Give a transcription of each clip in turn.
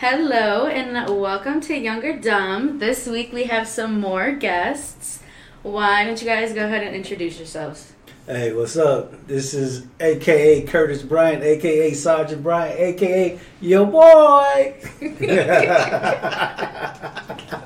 Hello and welcome to Young or Dumb. This week we have some more guests. Why don't you guys go ahead and introduce yourselves? Hey, what's up? This is AKA Curtis Bryant, AKA Sergeant Bryant, AKA Yo Boy.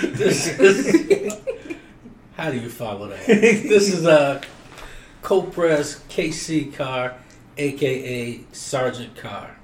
This is, how do you follow that? This is uh, a Copres KC Carr, aka Sergeant Carr.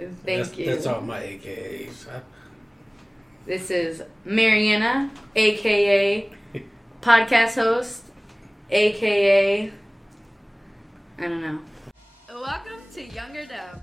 Thank that's, you. That's all my AKAs. huh? This is Marianna, aka podcast host, aka I don't know. Welcome to Young or Dumb.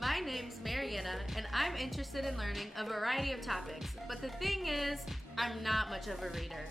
My name's Marianna, and I'm interested in learning a variety of topics. But the thing is, I'm not much of a reader.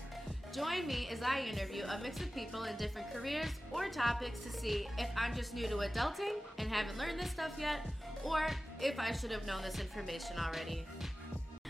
Join me as I interview a mix of people in different careers or topics to see if I'm just new to adulting and haven't learned this stuff yet, or if I should have known this information already.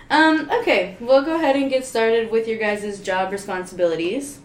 Um, okay, we'll go ahead and get started with your guys' job responsibilities.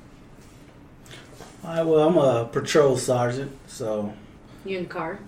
All right, well, I'm a patrol sergeant, so You in the car?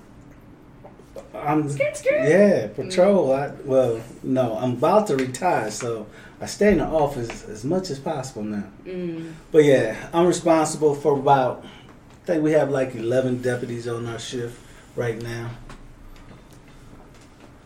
I'm Skirt, skirt. yeah patrol. I, well, no, I'm about to retire, so I stay in the office as much as possible now. Mm. But yeah, I'm responsible for about. I think we have like 11 deputies on our shift right now.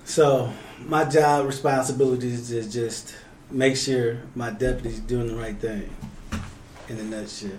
So my job responsibilities is just make sure my deputies doing the right thing. In a nutshell.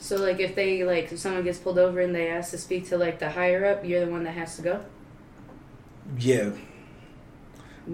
So, like, if they, like, if someone gets pulled over and they ask to speak to, like, the higher up, you're the one that has to go? Yeah,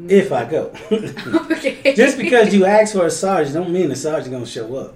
if I go. okay. just because you ask for a sergeant don't mean the sergeant gonna show up.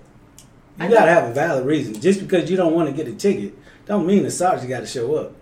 You I gotta have a valid reason. Just because you don't want to get a ticket, don't mean the sergeant got to show up.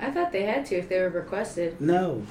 I thought they had to if they were requested. No,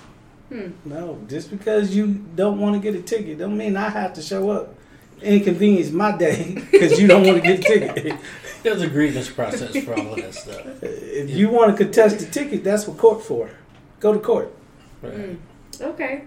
Hmm. no. Just because you don't want to get a ticket, don't mean I have to show up. Inconvenience my day because you don't want to get a ticket. There's a grievance process for all of that stuff. if you want to contest the ticket, that's what court for. Go to court. Right. Mm. Okay.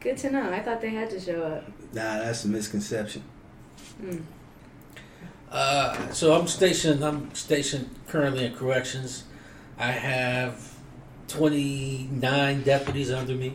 Good to know. I thought they had to show up. Nah, that's a misconception. Mm. Uh, so I'm stationed. I'm stationed currently in corrections. I have 29 deputies under me.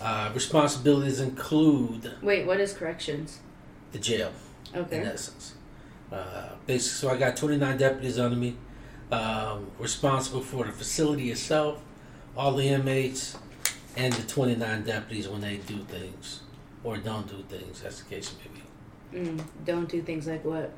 Uh, responsibilities include Wait, what is corrections? the jail. Okay. In essence. Uh, basically, so I got 29 deputies under me, um, responsible for the facility itself, all the inmates, and the 29 deputies when they do things or don't do things, as the case may be. Mm. Don't do things like what?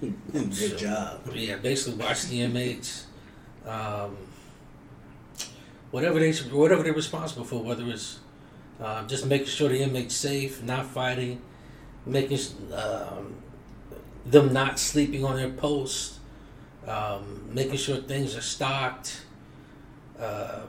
Good job. Yeah, basically watch the inmates, um, whatever they whatever they're responsible for, whether it's uh, just making sure the inmate's safe, not fighting, making um, them not sleeping on their post, um, making sure things are stocked, uh,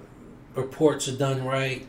reports are done right.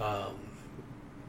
Um,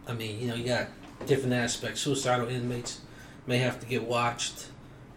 I mean, you know, you got different aspects. Suicidal inmates may have to get watched.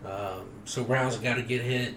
Um, so rounds got to get hit.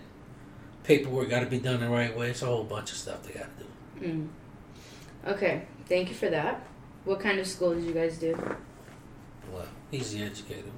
Paperwork got to be done the right way. It's a whole bunch of stuff they got to do. Mm. Okay. Thank you for that. What kind of school did you guys do? Well, he's the educator.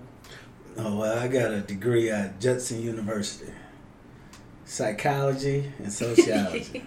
Oh well, I got a degree at Judson University, psychology and sociology.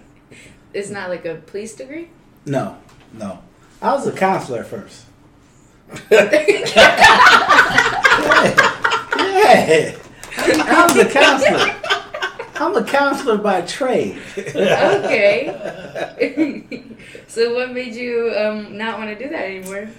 It's not like a police degree? no, no, I was a counselor first. Yeah, I was a counselor. I'm a counselor by trade. okay. so what made you um, not want to do that anymore?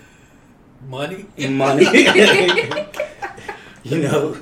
Money? Money. you know,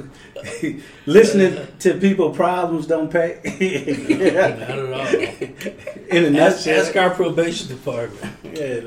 listening to people problems don't pay. Not at all. In a Ask, nutshell. ask our probation department. Yeah.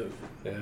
Yeah.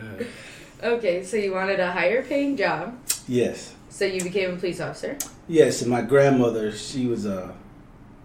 Okay, so you wanted a higher paying job, Yes. so you became a police officer. Yes, and my grandmother, she was a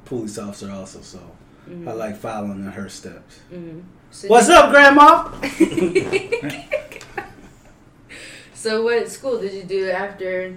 police officer also, so Mhm. I like following in her steps. Mhm. So What's you- up, Grandma? so what school did you do after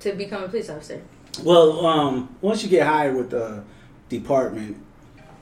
to become a police officer? Well, um, once you get hired with the department,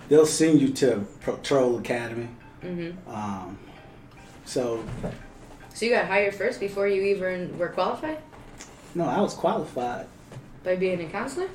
they'll send you to patrol academy. hmm Um, so So you got hired first before you even were qualified no, I was qualified by being a counselor.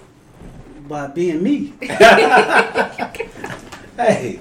by being me. hey,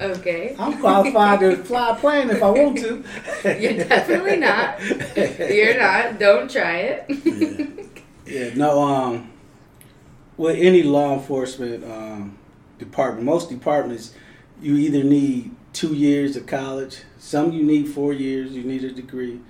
Okay. I'm qualified to fly a plane if I want to. You're definitely not. You're not. Don't try it. yeah. Yeah, no, um, with any law enforcement um, department, most departments, you either need two years of college, some you need four years, you need a degree.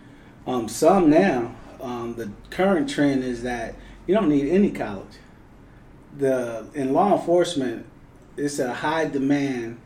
Um, some now, um, the current trend is that you don't need any college. The in law enforcement, it's a high demand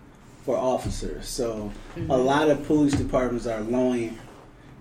for officers. So Mm-hmm. a lot of police departments are lowering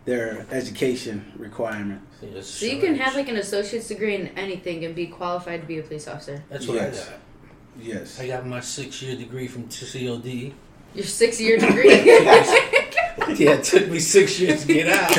their education requirements. Yes, So you can is. have like an associate's degree in anything and be qualified to be a police officer. That's what Yes. I got. Yes. I got my six year degree from COD. Your six year degree. yeah, it took me six years to get out.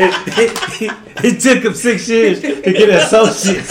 it, it took him six years to get an associate's.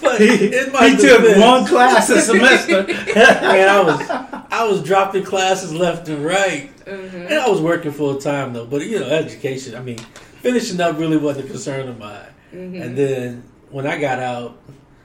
But He, in my he took one class a semester. Man, I was I was dropping classes left and right, Mhm. and I was working full time though. But you know, education. I mean, finishing up really wasn't a concern of mine. Mhm. And then when I got out,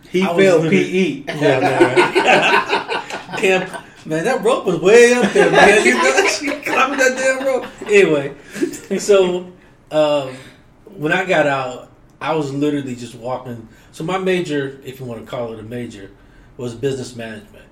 He I failed PE. yeah, man, damn, man, that rope was way up there, man. You know, she climbing that damn rope. Anyway, so um, when I got out, I was literally just walking. So my major, if you want to call it a major, was business management.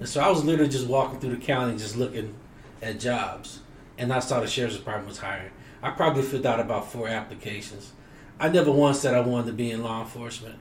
And so I was literally just walking through the county, just looking at jobs, and I saw the sheriff's department was hiring. I probably filled out about four applications. I never once said I wanted to be in law enforcement.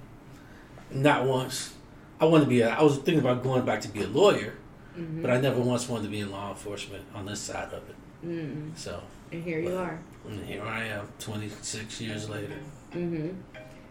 Not once. I wanted to be. A, I was thinking about going back to be a lawyer, Mhm. but I never once wanted to be in law enforcement on this side of it. Mm. So And here you are. and here I am, 26 years later. hmm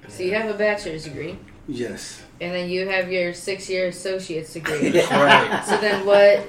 So you have a bachelor's degree, Yes. and then you have your six year associate's degree. Right. so then what?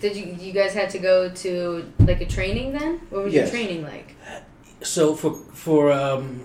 Did you you guys had to go to like a training then? What was Yes. your training like? So for for um,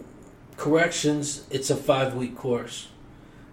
corrections, it's a five week course,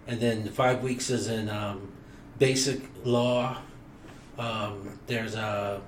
and then the five weeks is in um, basic law. Um, there's a,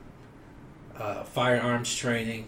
a firearms training.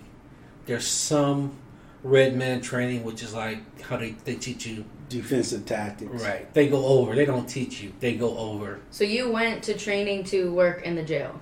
There's some red man training, which is like how they, they teach you. Defensive tactics. Right. They go over. They don't teach you. They go over. So you went to training to work in the jail.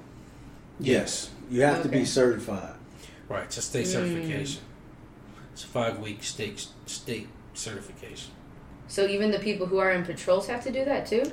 Yes. You have to be certified. Right. It's a state Mm. certification. It's a five week state state certification. So even the people who are in patrols have to do that too.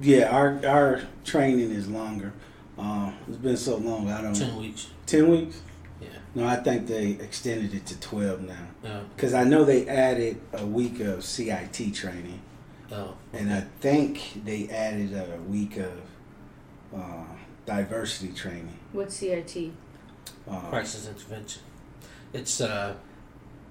Yeah, our our training is longer. Um, it's been so long. I don't. Ten weeks. Ten weeks. Yeah. No, I think they extended it to twelve now. Because I know they added a week of CIT training, oh. and I think they added a week of uh, diversity training. What's CIT? Uh, crisis intervention. It's uh,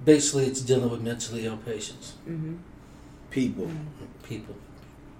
basically it's dealing with mentally ill patients, Mm-hmm. people. people.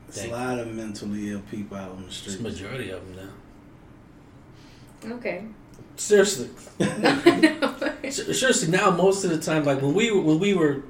There's a Thank lot of mentally ill people out on the It's street. the majority of them now. Okay. Seriously, no, no. Seriously. Now most of the time, like when we were when we were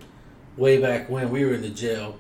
way back when we were in the jail,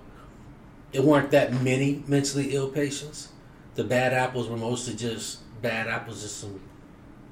it weren't that many mentally ill patients. The bad apples were mostly just bad apples, just some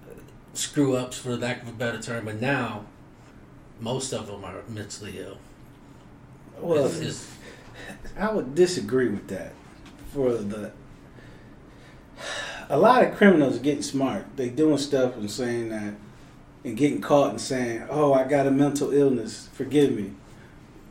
uh, screw ups, for lack of a better term. But now, most of them are mentally ill. Well, It's- it's- I would disagree with that. For the a lot of criminals are getting smart. They doing stuff and saying that and getting caught and saying, "Oh, I got a mental illness. Forgive me."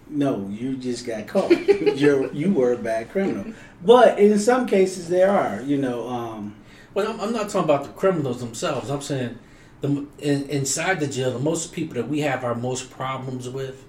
No, you just got caught. You're you were a bad criminal. But in some cases, there are. You know, um, Well, I'm, I'm not talking about the criminals themselves. I'm saying the in, inside the jail, the most people that we have our most problems with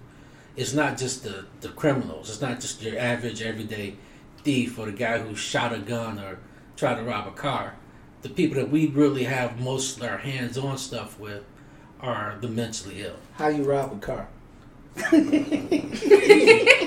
it's not just the, the criminals. It's not just your average everyday thief or the guy who shot a gun or tried to rob a car. The people that we really have most of our hands on stuff with are the mentally ill. how you rob a car.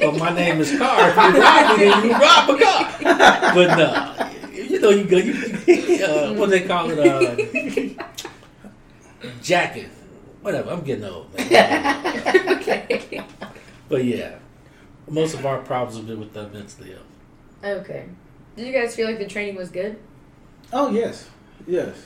Well, my name is Carr. If you rob me, then you rob a car. But no, you know you go. You, you, uh, what they call it? Uh, jacket. Whatever. I'm getting old, man. okay. But yeah, most of our problems have been with the mentally ill. Okay. Did you guys feel like the training was good? Oh yes, yes.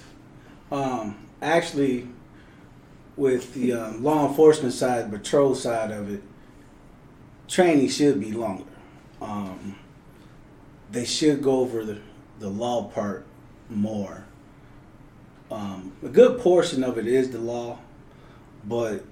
Um, actually, with the um, law enforcement side, patrol side of it, training should be longer. Um, they should go over the, the law part more. um, a good portion of it is the law, but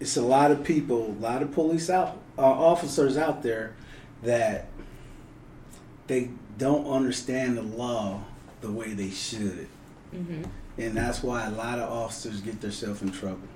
it's a lot of people, a lot of police out uh, officers out there that they don't understand the law the way they should, Mm-hmm. and that's why a lot of officers get themselves in trouble.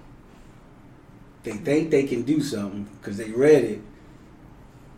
They think they can do something because they read it,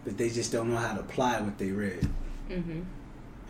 but they just don't know how to apply what they read Mm-hmm.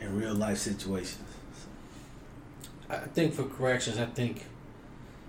in real life situations. I think for corrections, I think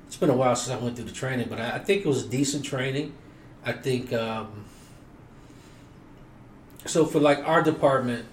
it's been a while since I went through the training, but I, I think it was decent training. I think um, so for like our department,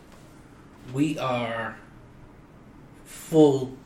we are full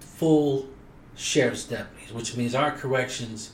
full sheriff's deputies, which means our corrections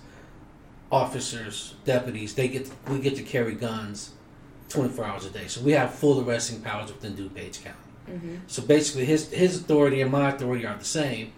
officers, deputies, they get we get to carry guns twenty four hours a day. So we have full arresting powers within DuPage County. Mm-hmm. So basically, his his authority and my authority are the same,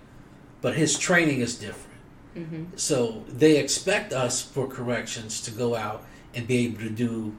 but his training is different. Mm-hmm. So they expect us for corrections to go out and be able to do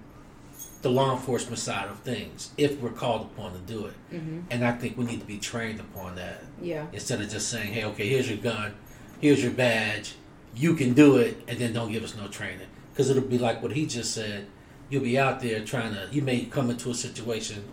the law enforcement side of things if we're called upon to do it. Mm-hmm. And I think we need to be trained upon that Yeah. instead of just saying, "Hey, okay, here's your gun, here's your badge, you can do it," and then don't give us no training. Because it'll be like what he just said. You'll be out there trying to. You may come into a situation.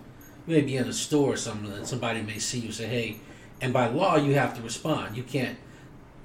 You may be in a store or something, and somebody may see you say, "Hey," and by law you have to respond. You can't.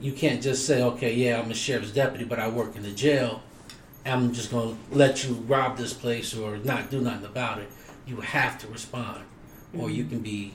You can't just say, "Okay, yeah, I'm a sheriff's deputy, but I work in the jail." I'm just gonna let you rob this place or not do nothing about it. You have to respond, or you can be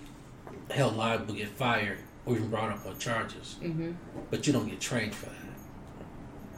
held liable, get fired, or even brought up on charges. Mm-hmm. But you don't get trained for that.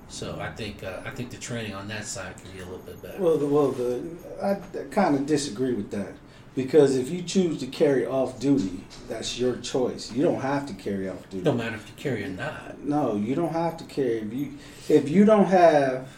So I think uh, I think the training on that side can be a little bit better. Well, the, well, the I kind of disagree with that because if you choose to carry off duty, that's your choice. You don't have to carry off duty. no matter if you carry or not. No, you don't have to carry. If you if you don't have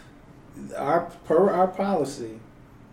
our per our policy,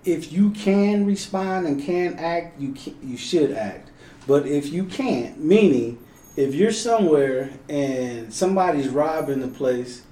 if you can respond and can act, you can, you should act. But if you can't, meaning if you're somewhere and somebody's robbing the place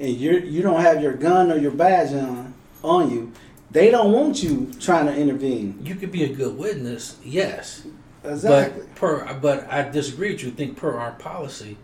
and you you don't have your gun or your badge on on you, they don't want you trying to intervene. You could be a good witness, yes. Exactly. But per but I disagree with you. I think per our policy,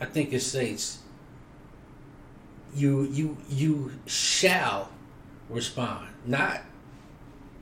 I think it states you you you shall respond, not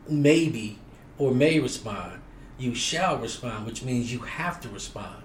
maybe or may respond. You shall respond, which means you have to respond.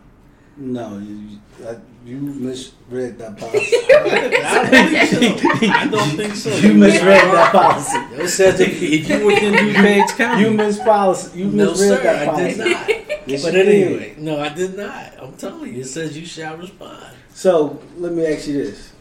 no, you, uh, you misread that policy. I don't think so. you misread that policy. It says if, if you within DuPage County. You mis policy. You no, misread sir, that I policy. did not. Yes, but you did. no, I did not. I'm telling you, it says you shall respond. So let me ask you this.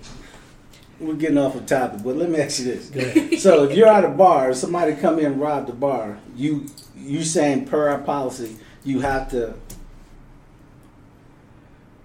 We're getting off the topic, but let me ask you this. So if you're at a bar, somebody come in and rob the bar, you you saying per our policy, you have to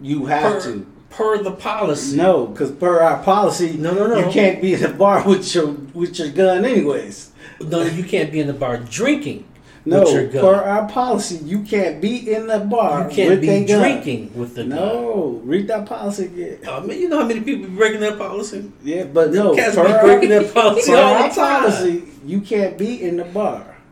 you have per, to. per the policy. No, because per our policy, No, no, no. you can't be in the bar with your with your gun anyways. No, you can't be in the bar drinking No, with your gun. per our policy, you can't be in the bar you can't with be a gun. drinking with the gun. No, read that policy again. I mean, you know how many people be breaking that policy? Yeah, but no, Cats be breaking that policy per all our the time. policy, you can't be in the bar.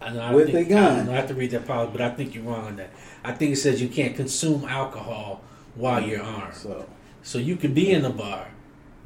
I know, I With think, a gun. I, don't know, I have to read that policy, but I think you're wrong on that. I think it says you can't consume alcohol while you're armed. So So you can be in the bar,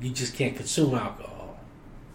you just can't consume alcohol.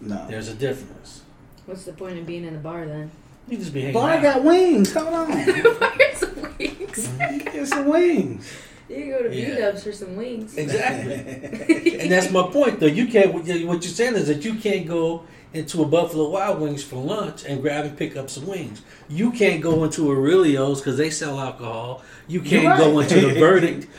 no. There's a difference. What's the point of being in the bar then? You just be hanging Bar out. got wings. Hold on, Where's some wings? get some wings. You can go to Yeah. B Dubs for some wings. Exactly. and that's my point, though. You can't. What you're saying is that you can't go into a Buffalo Wild Wings for lunch and grab and pick up some wings. You can't go into Aurelio's because they sell alcohol. You can't You're go into the Verdict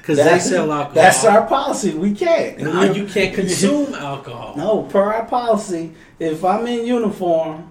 because they sell alcohol. That's our policy. We can't. No, you can't consume alcohol. No, per our policy, if I'm in uniform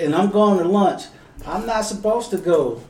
and I'm going to lunch, I'm not supposed to go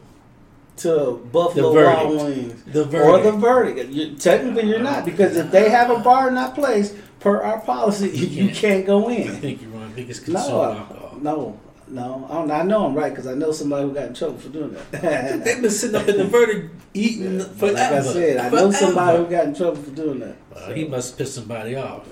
to Buffalo Wild. Wings The or the verdict. You, technically, you're not because if they have a bar in that place, per our policy, you can't. can't go in. I think you're wrong. Think it's No, alcohol. no, no. I, don't- I know I'm right because I know somebody who got in trouble for doing that. They've been sitting up in the Verdict eating But forever. like I said, I know somebody who got in trouble for doing that. Uh, he must piss somebody off.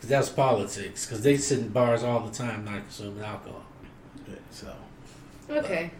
Cause that's politics. Because they sit in bars all the time not consuming alcohol. So Okay.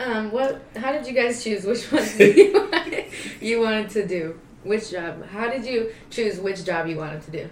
Um, what? How did you guys choose which one you wanted, you wanted to do? Which job? How did you choose which job you wanted to do?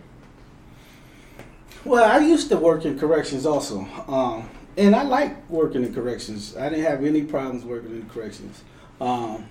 Well, I used to work in corrections also, um, and I like working in corrections. I didn't have any problems working in corrections. Um,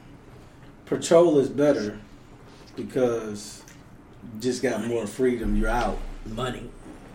patrol is better because you just got more freedom. You're out. Money.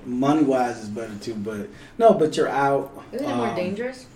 Money wise is better too, but no, but you're out. Isn't it more Um, dangerous?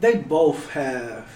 They both have.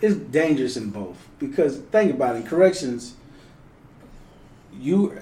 It's dangerous in both because think about it. Corrections, you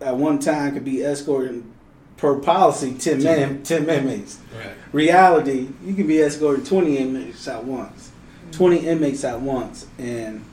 at one time could be escorting per policy ten men, ten inmates. Right. Reality, you can be escorting twenty inmates at once, twenty inmates at once, and You gonna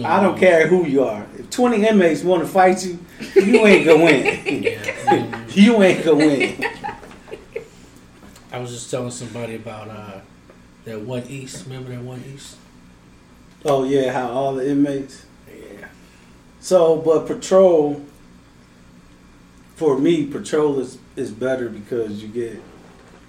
I don't care who you are. If twenty inmates want to fight you, you ain't gonna win. You ain't gonna win. I was just telling somebody about uh, that one East. Remember that one East? Oh yeah, how all the inmates. Yeah. So, but patrol, for me, patrol is, is better because you get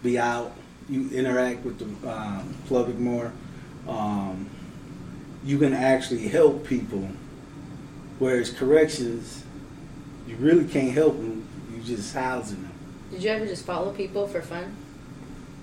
be out, you interact with the um, public more. Um, you can actually help people, whereas corrections, you really can't help them. You just housing them. Did you ever just follow people for fun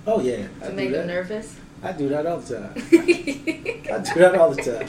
Oh yeah, to do make them nervous? I do that all the time. I do that all the time.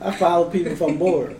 I follow people if I'm bored.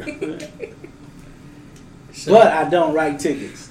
So, But I don't write tickets.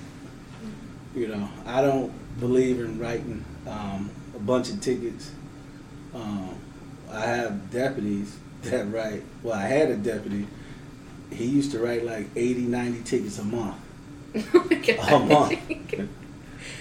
You know, I don't believe in writing um, a bunch of tickets. Um, I have deputies that write. Well, I had a deputy. He used to write like 80, 90 tickets a month. oh my god. A month.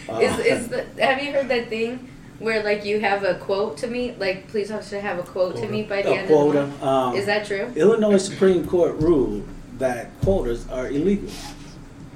Uh, is, is the, have you heard that thing where like you have a quote to meet? Like police officer have a quote to Quota. meet by the a end quota. of the month. Um, Is that true? Illinois Supreme Court ruled that quotas are illegal.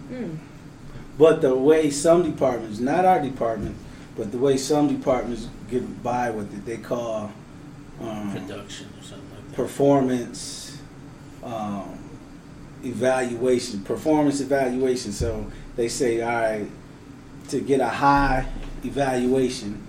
Hmm. But the way some departments, not our department, but the way some departments get by with it, they call um, production or something like that. Performance um, evaluation, performance evaluation. So they say, all right, to get a high evaluation,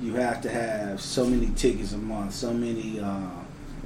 you have to have so many tickets a month, so many uh,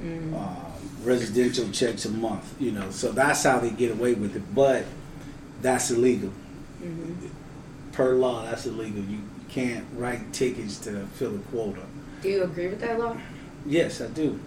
Mm. uh, residential checks a month. You know, so that's how they get away with it. But that's illegal hmm per law. That's illegal. You can't write tickets to fill a quota. Do you agree with that law? Yes, I do.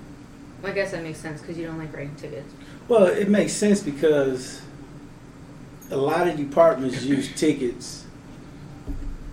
I guess that makes sense because you don't like writing tickets. Well, it makes sense because a lot of departments use tickets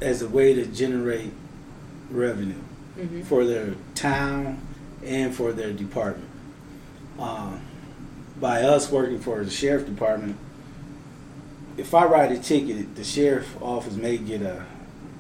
as a way to generate revenue hmm for their town and for their department. Um, by us working for the sheriff department, if I write a ticket, the sheriff office may get a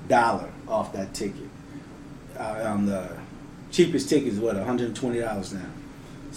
dollar off that ticket. Uh, on the cheapest ticket is what $120 now.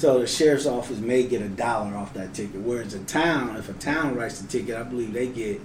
So the sheriff's office may get a dollar off that ticket. Whereas a town, if a town writes the ticket, I believe they get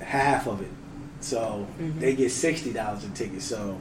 half of it. So Mhm. they get sixty dollars a ticket. So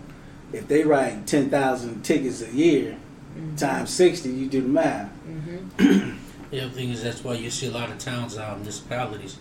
if they write ten thousand tickets a year Mm-hmm. times sixty, you do the math. hmm The other thing is that's why you see a lot of towns out municipalities,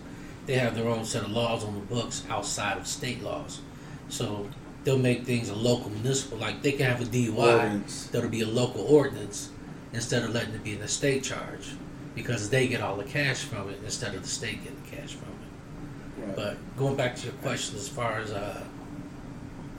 they have their own set of laws on the books outside of state laws. So they'll make things a local municipal, like they can have a DUI Ordinance. that'll be a local ordinance instead of letting it be an estate charge because they get all the cash from it instead of the state getting the cash from it. Right. But going back to your question as far as uh,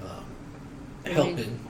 um, I mean- helping,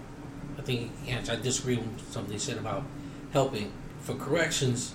I think Hans, I disagree with something you said about helping for corrections.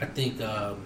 I think um,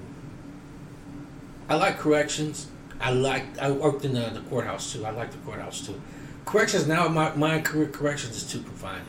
I like corrections. I like I worked in the, the courthouse too. I like the courthouse too. Corrections now my my career corrections is too confining.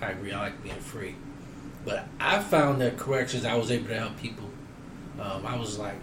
I agree. I like being free, but I found that corrections I was able to help people. Um, I was like,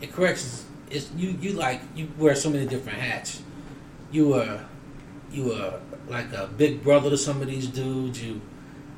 in corrections, it's you you like you wear so many different hats. You were you were like a big brother to some of these dudes. You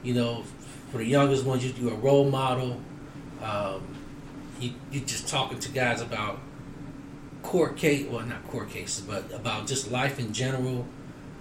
you know for the youngest ones you you a role model. Um, you you just talking to guys about court case well not court cases but about just life in general.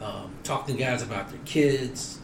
Um, talking to guys about their kids.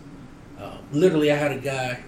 Uh, literally, I had a guy.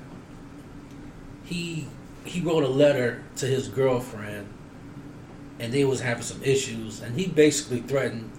He he wrote a letter to his girlfriend, and they was having some issues, and he basically threatened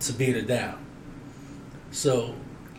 to beat her down. So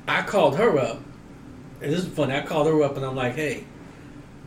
I called her up, and this is funny. I called her up, and I'm like, "Hey,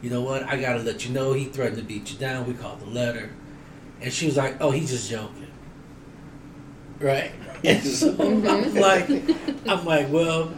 you know what? I gotta let you know he threatened to beat you down. We called the letter, and she was like, oh, he's just joking, right? And so I'm like, I'm like, well,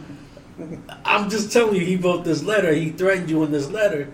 I'm just telling you, he wrote this letter. He threatened you in this letter,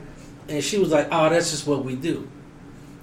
and she was like, oh, that's just what we do.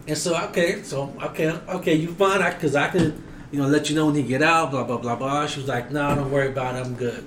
And so okay, so okay, okay, you fine? Because I can, you know, let you know when you get out. Blah blah blah blah. She was like, no, don't worry about it. I'm good.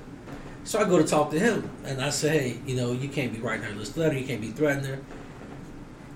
So I go to talk to him, and I say, hey, you know, you can't be writing her this letter. You can't be threatening her.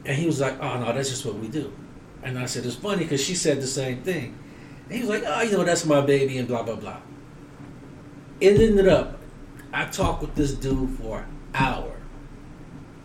And he was like, oh no, that's just what we do. And I said, it's funny because she said the same thing. And he was like, oh, you know, that's my baby, and blah blah blah. It ended up, I talked with this dude for an hour,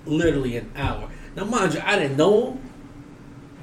literally an hour. Now, mind you, I didn't know him,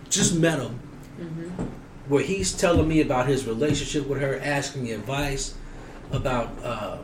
just met him. Where he's telling me about his relationship with her, asking me advice about uh,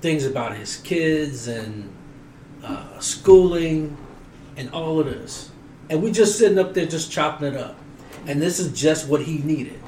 things about his kids and uh, schooling and all of this. And we just sitting up there just chopping it up. And this is just what he needed.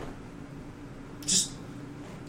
Just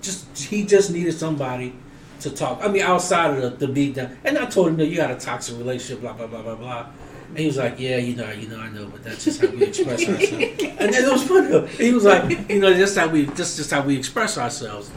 just he just needed somebody to talk. I mean, outside of the, the beat down. And I told him that you got a toxic relationship, blah blah blah blah blah. And he was like, "Yeah, you know, you know, I know, but that's just how we express ourselves." And then it was funny. He was like, "You know, that's how we, just just how we express ourselves."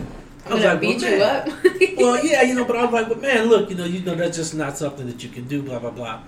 I was like, beat well, you man. up. well, yeah, you know, but I was like, "But man, look, you know, you know, that's just not something that you can do." Blah blah blah.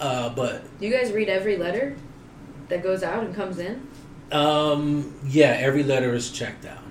Uh, but Do you guys read every letter that goes out and comes in? um, yeah, every letter is checked out.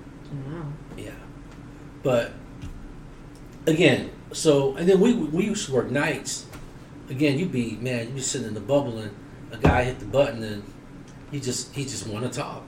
Wow. Yeah, but again, so and then we we used to work nights. Again, you'd be man, you be sitting in the bubble and a guy hit the button and he just he just want to talk.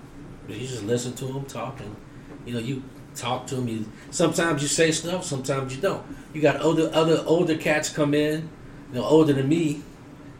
You just listen to him talking. You know, you talk to him. You sometimes you say stuff, sometimes you don't. You got other other older cats come in, you know, older than me.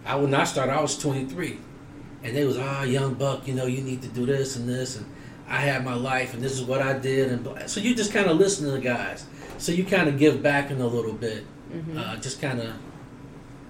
I when I started, I was twenty three, and they was ah young buck. You know, you need to do this and this and. I had my life, and this is what I did, and so you just kind of listen to the guys. So you kind of give back in a little bit, Mm-hmm. uh, just kind of,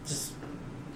just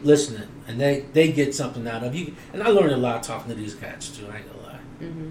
listening, and they they get something out of you. And I learned a lot talking to these cats too. I ain't gonna lie. Mm-hmm.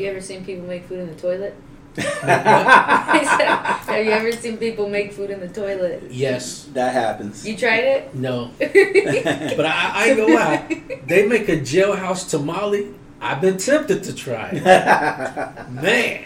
You ever seen people make food in the toilet? Have you ever seen people make food in the toilet? yes, That happens. You tried it? no, but I, I ain't gonna lie. They make a jailhouse tamale. I've been tempted to try it. Man,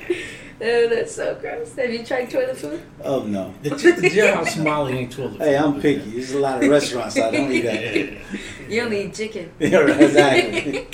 Oh, that's so gross. Have you tried toilet food? oh no. the, the jailhouse tamale ain't toilet. Food. Hey, I'm food. picky. There's a lot of restaurants I don't eat at. You only eat chicken. Yeah, right, exactly.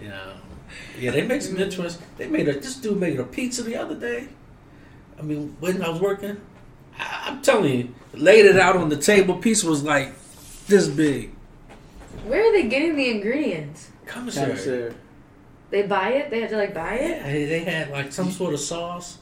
Yeah, yeah. They make some interest. They made a this dude made a pizza the other day. I mean, when I was working, I, I'm telling you, laid it out on the table. Pizza was like this big. Where are they getting the ingredients? Commissary. Commissary. They buy it? They have to like buy it? Yeah, they they had like some sort of sauce.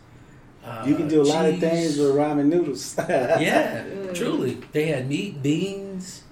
Uh, You can do a lot of things with ramen noodles. Yeah, Mm. truly. They had meat, beans.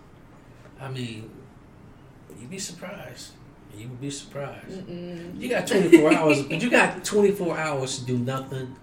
I mean, you'd be surprised. You would be surprised. Mm-mm. You got 24 hours, but you got 24 hours to do nothing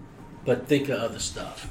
but think of other stuff.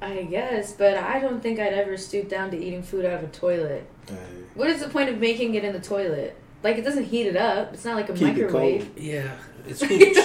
I guess, but I don't think I'd ever stoop down to eating food out of a toilet. Hey, What is the point of making it in the toilet? Like, it doesn't heat it up. It's not like a Keep it microwave. Yeah, it's hooch.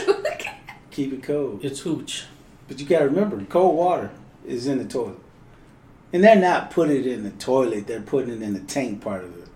Keep it cold. it's hooch. But you gotta remember, cold water is in the toilet. And they're not putting it in the toilet, they're putting it in the tank part of it.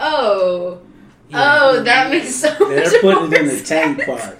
oh. Yeah. Oh, that makes so much They're putting it in more the tank part.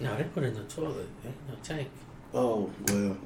No, they put it in the toilet. There ain't no tank. Oh, well.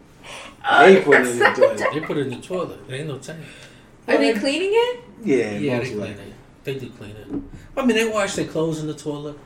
Oh, They put it in the that's toilet. They put it in the toilet. There ain't no tank. Are they cleaning it? Yeah, Yeah, most they clean likely. it. They do clean it. I mean, they wash their clothes in the toilet.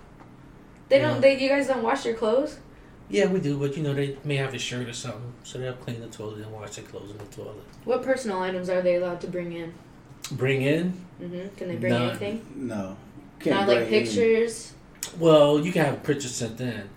They don't. They. You guys don't wash your clothes? Yeah, we do, but you know, they may have a shirt or something, so they'll clean the toilet and wash their clothes in the toilet. What personal items are they allowed to bring in? Bring in? Mm-hmm. Can they bring None. anything? No. Can't bring like any- pictures. Well, you can have pictures sent in.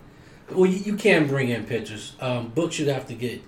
Well, you, you can bring in pictures. Um, books you'd have to get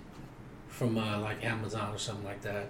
from uh, like Amazon or something like that.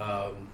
Um,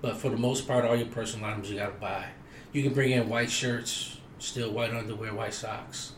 but for the most part, all your personal items you got to buy. You can bring in white shirts, still white underwear, white socks.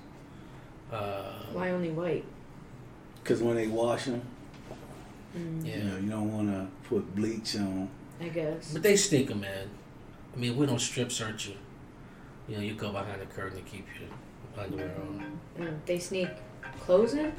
Uh, Why only white? Because when they wash them, Mm, yeah, you know, you don't want to put bleach on. I guess. but they stink them, man. I mean, we don't strip search you. You know, you go behind the curtain to keep your underwear on. Mm, they sneak clothes in.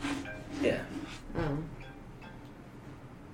Yeah. Oh.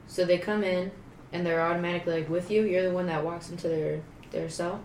So they come in. And they're automatically like with you. You're the one that walks into their their cell.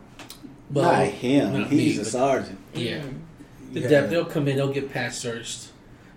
Not him. not He's me, a sergeant. Yeah. Mm. The Yeah. dep they'll come in, they'll get pat searched.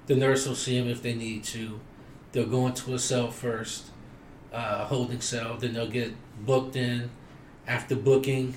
The nurse will see them if they need to. They'll go into a cell first, uh, holding cell. Then they'll get booked in. After booking,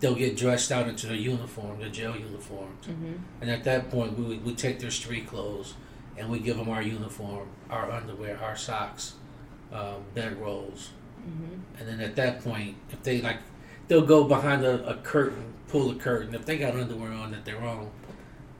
they'll get dressed out into their uniform, their jail uniforms. Mhm. And at that point, we, we take their street clothes and we give them our uniform, our underwear, our socks, um, bed rolls. Mhm. And then at that point, if they like, they'll go behind a, a curtain, pull the curtain. If they got underwear on that they're wrong,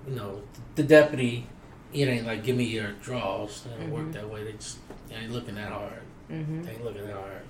you know, the deputy, it ain't like, give me your drawers. They don't work Mhm. that way. They just, they ain't looking that hard. Mhm. They ain't looking that hard.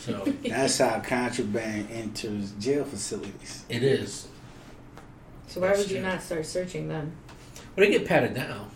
So That's how contraband enters jail facilities. it is. So why That's would you true. not start searching them? Well, they get patted down.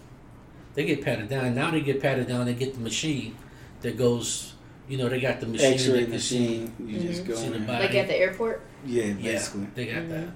They get patted down. Now they get patted down. They get the machine that goes. You know, they got the machine. X-ray that can see- machine. You just Mhm. go See the in. body. Like at the airport? Yeah, Yeah, basically. they got Mhm. that.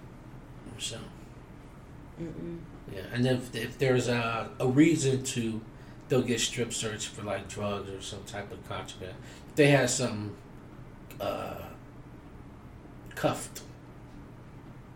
So Mm-mm. yeah, and if if there's a a reason to, they'll get strip searched for like drugs or some type of contraband. If they had some. uh, cuffed,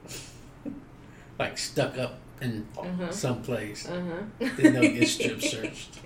like stuck up in Uh-huh. some place, Uh huh. then they'll get strip searched.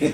You?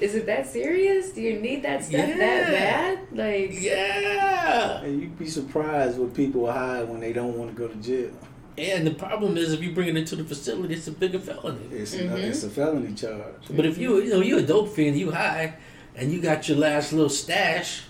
Is it that serious? Do you need that stuff Yeah. that bad? Like, Yeah. And you'd be surprised what people hide when they don't want to go to jail. And the problem is, if you bring it into the facility, it's a bigger felony. It's, a, Mhm. it's a felony charge. But if you, you know, you're a dope fiend, you high, and you got your last little stash,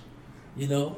you know,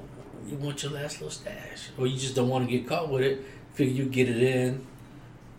you want your last little stash, or you just don't want to get caught with it. Figure you get it in.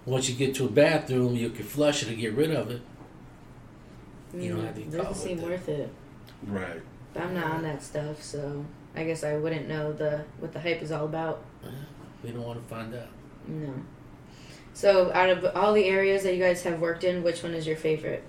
Once you get to a bathroom, you can flush it and get rid of it. You don't have to be doesn't seem with it. worth it. Right. But I'm not on that stuff, so I guess I wouldn't know the what the hype is all about. Uh-huh. We don't want to find out. No. So, out of all the areas that you guys have worked in, which one is your favorite?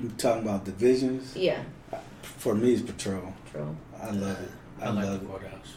You talking about divisions? Yeah, For me, it's patrol. Patrol. I love it. I, I, like love the it. courthouse.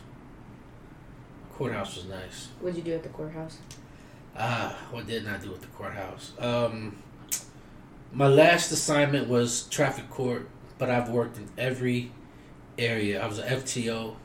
Courthouse was nice. What'd you do at the courthouse? Ah, what didn't I do at the courthouse? Um, my last assignment was traffic court, but I've worked in every area. I was an FTO,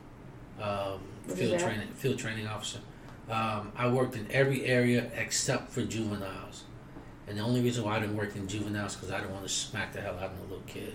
um, field training field training officer. Um, I worked in every area except for juveniles. And the only reason why I didn't work in juveniles because I didn't want to smack the hell out of a little kid.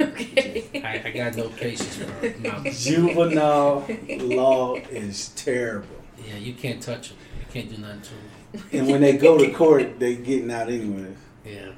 okay. I, I got no cases for my, Juvenile law is terrible. Yeah, you can't touch them. You can't do nothing to them. And when they go to court, they getting out anyway. Yeah.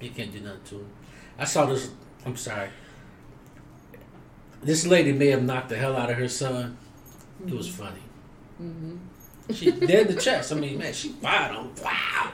You can't do nothing to him. I saw this. I'm sorry. This lady may have knocked the hell out of her son. It was funny. hmm She dead in the chest. I mean, man, she fired him. Wow.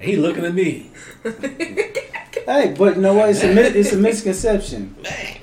He looking at me. Hey, but you know what? It's a it's a misconception. Man.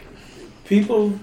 People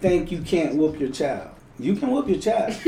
think you can't whoop your child. You can whoop your child.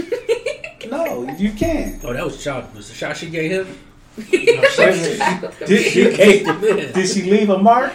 No, you can't. Oh, that was child. Was the shot she gave him? No, Did, she, did, she gave the man. did she leave a mark?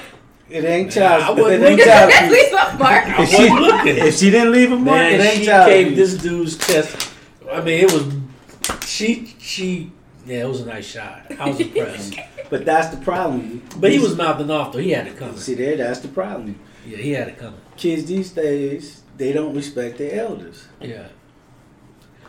It ain't child. I wasn't ain't looking. child abuse. Leave a mark. I If she, wasn't looking. if she didn't leave a mark, Man, it ain't she child gave abuse. this dude's chest. I mean, it was. She she. Yeah, it was a nice shot. I was impressed. But that's the problem. But he was mouthing off though. He had it coming. See there, that's the problem. Yeah, he had it coming. Kids these days, they don't respect their elders. Yeah.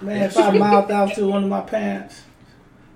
Man, if I mouthed out to one of my parents,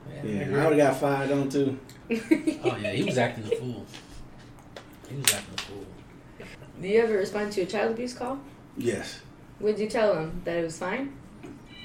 Yeah, yeah, I I would have got fired on too. Oh yeah, he was acting a fool. He was acting a fool. Do you ever respond to a child abuse call? Yes. Would you tell them that it was fine?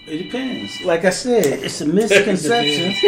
It depends. Like I said, it's a misconception.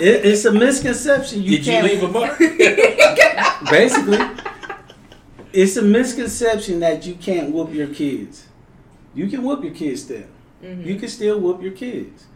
it, it's a misconception. You Did can't leave a mark? basically. It's a misconception that you can't whoop your kids. You can whoop your kids still. Hmm You can still whoop your kids.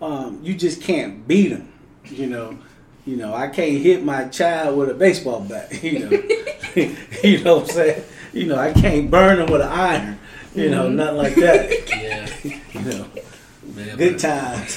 Um, you just can't beat them. You know. You know, I can't hit my child with a baseball bat. You know. you know what I'm saying? You know, I can't burn them with an iron. You know, Mhm. nothing like that. yeah. You know, Man, good but- times.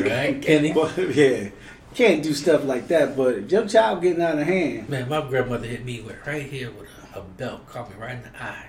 Right, Kenny? But, yeah, can't do stuff like that. But if your child getting out of hand, Man, my grandmother hit me with right here with a, a belt, caught me right in the eye.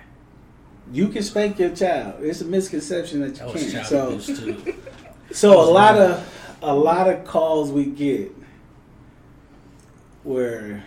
You can spank your child. It's a misconception that you That can't. So, so a lot of a lot of calls we get where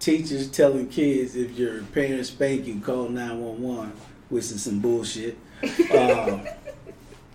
teachers telling kids if your parents spank you, call nine one one, which is some bullshit. Um,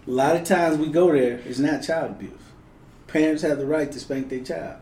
a lot of times we go there, it's not child abuse. Parents have the right to spank their child.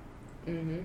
Mm-hmm.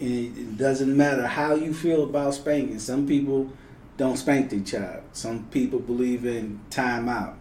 And it doesn't matter how you feel about spanking. Some people don't spank their child. Some people believe in timeout.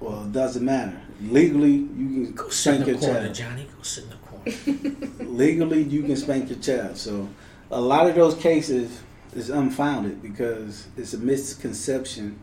Well, it doesn't matter. Legally, you can Go spank your corner, child. Johnny. Go sit in the corner. Legally, you can spank your child. So, a lot of those cases is unfounded because it's a misconception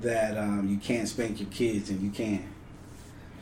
that um, you can't spank your kids, and you can.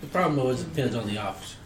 The problem always depends on the officer.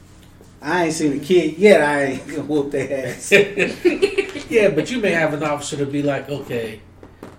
I ain't seen a kid yet. I ain't gonna whoop their ass. yeah, but you may have an officer to be like, okay,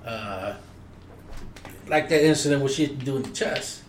uh, like that incident where she had to do in the chest.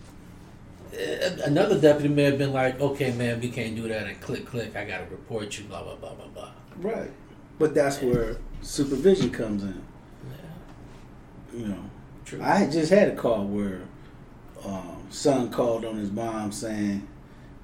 Another deputy may have been like, okay, man, we can't do that, and click, click, I gotta report you, blah, blah, blah, blah, blah. Right. But that's where supervision comes in. Yeah, You know, true. I just had a call where um, son called on his mom saying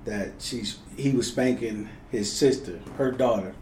that she's he was spanking his sister, her daughter,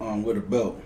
um, with a belt.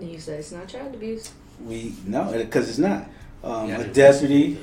You said it's not child abuse. We no, because it's not. Um, Yeah, a deputy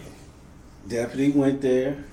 deputy went there,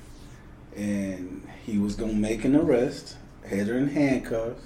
and he was gonna make an arrest. Had her in handcuffs.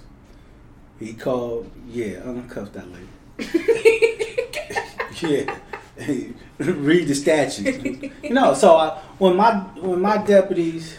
He called, yeah, I'll uncuff that lady. yeah, read the statute. no, so I, when my when my deputies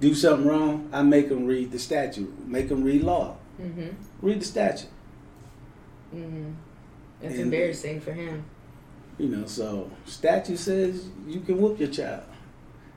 do something wrong, I make them read the statute, make them read law, Mm-hmm. read the statute. Mm-hmm. It's And- embarrassing for him. You know, so statute says you can whoop your child.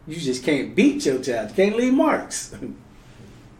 You just can't beat your child. You can't leave marks.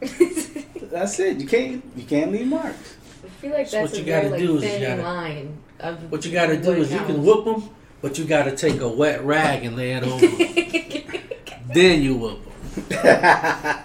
That's it. You can't. You can't leave marks. I feel like So that's what a you gotta very do is you thin gotta- line of What you gotta do what is you can whoop them, but you gotta take a wet rag and lay it over 'em. then you whoop them.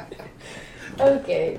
Okay.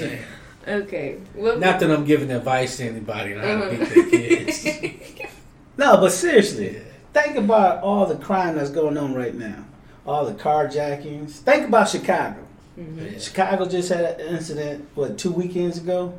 Just saying. okay. What, Not that I'm giving advice to anybody on how to beat their kids. No, but seriously, Yeah. think about all the crime that's going on right now. All the carjackings. Think about Chicago. Mhm. Yeah. Chicago just had an incident, what, two weekends ago?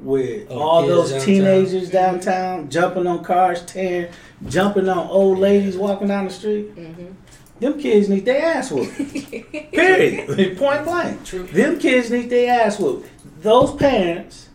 With Oh, all those downtown. teenagers downtown jumping on cars, tearing, jumping on old ladies walking down the street. Mhm. Them kids need their ass whooped. Period. Point blank. True. Them kids need their ass whooped. Those parents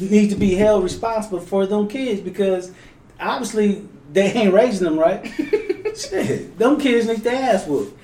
need to be held responsible for them kids because obviously they ain't raising them right. Shit, them kids need their ass whooped.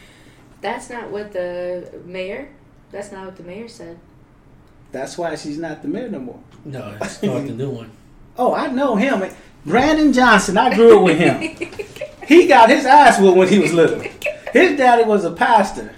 That's not what the mayor. That's not what the mayor said. That's why she's not the mayor no more. No, it's start the new one. Oh, I know him. Brandon Johnson. I grew up with him. He got his ass whooped when he was little. His daddy was a pastor.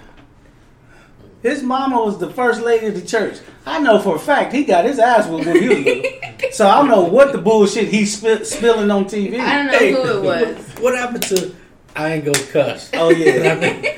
His mama was the first lady of the church. I know for a fact he got his ass whooped when he was little. So I don't know what the bullshit he's spill, spilling on TV. I don't know Hey, who it was. What happened to I ain't gonna cuss? Oh yeah,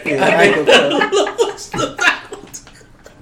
yeah, I ain't gonna cuss. What's the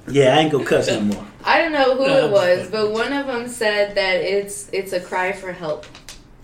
Yeah, I ain't gonna cuss no more. I don't know who No, it was, I'm- but one of them said that it's it's a cry for help.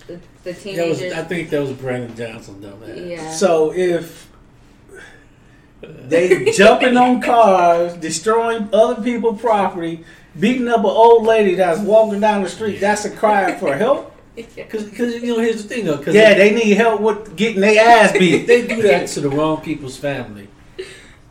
The, the That was. I think that was Brandon Johnson, dumbass. yeah. So if they jumping on cars, destroying other people's property, beating up an old lady that's walking down the street, that's a cry for help. Because, you know, here's the thing, though. Because Yeah, they need help with getting their ass beat. they do that to the wrong people's family.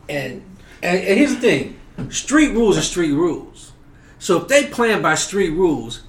And, and and here's the thing: street rules are street rules. So if they playing by street rules,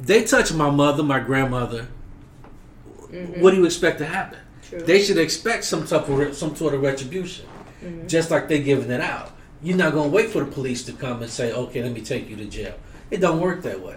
they touch my mother, my grandmother. Mm-hmm. What do you expect to happen? True. They should expect some type of some sort of retribution, just like they're giving it out. You're not gonna wait for the police to come and say, "Okay, let me take you to jail." It don't work that way.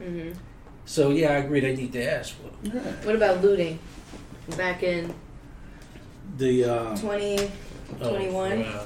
Mhm. So yeah, I agree. They need to ask for. it. What about looting? Back in The um, 20, Oh, uh,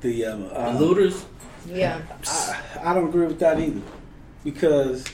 the um, the uh, looters. yeah. I, I don't agree with that either, because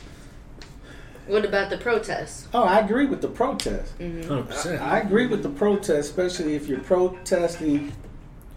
What about the protests? oh, I agree with the protests. Mm-hmm. Hundred percent. I agree with the protests, especially if you're protesting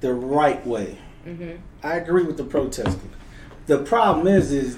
the right way. Mm-hmm. I agree with the protesting. The problem is, is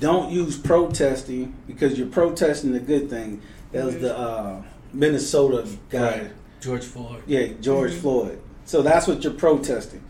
don't use protesting because you're protesting the good thing. That was the uh, Minnesota guy, Right. George Floyd. yeah, George Mhm. Floyd. So that's what you're protesting.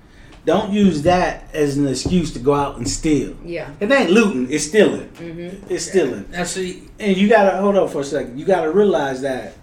Don't use that as an excuse to go out and steal. Yeah. It ain't looting, it's stealing. Mm-hmm. It's stealing. Now see, And you gotta hold up for a second. You gotta realize that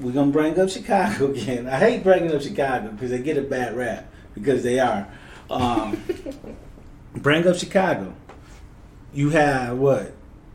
we're gonna bring up Chicago again. I hate bringing up Chicago because they get a bad rap because they are. Um, bring up Chicago. You have what?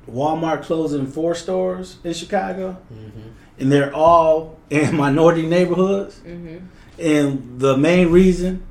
Walmart closing four stores in Chicago, hmm and they're all in minority neighborhoods. Mm-hmm. And the main reason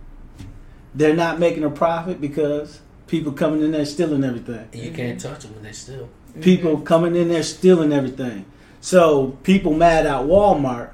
they're not making a profit because people coming in there stealing everything. and you can't touch them when they steal. People coming in there stealing everything. So people mad at Walmart,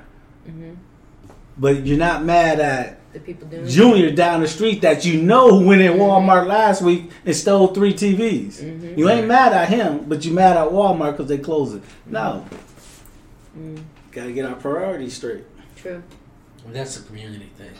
Mm-hmm. but you're not mad at The people doing Junior down the street that you know went in Walmart last week and stole three TVs. Mhm. You ain't mad at him, but you mad at Walmart because they closed it. No, Mm, gotta get our priorities straight. true. And that's a community thing.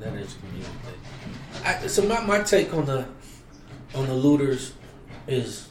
That is a community thing. I, so my, my take on the on the looters is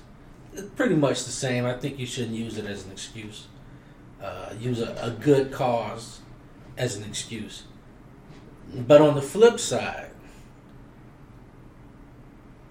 pretty much the same. I think you shouldn't use it as an excuse. Uh, use a, a good cause as an excuse. But on the flip side,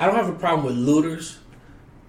I don't have a problem with looters,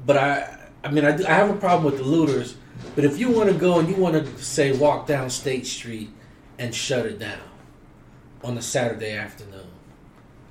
but I I mean I, do, I have a problem with the looters. But if you want to go and you want to say walk down State Street and shut it down on a Saturday afternoon,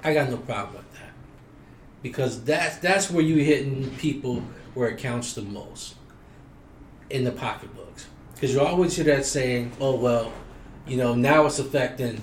I got no problem with that because that's that's where you're hitting people where it counts the most in the pocketbooks. Because you always hear that saying, "Oh well, you know now it's affecting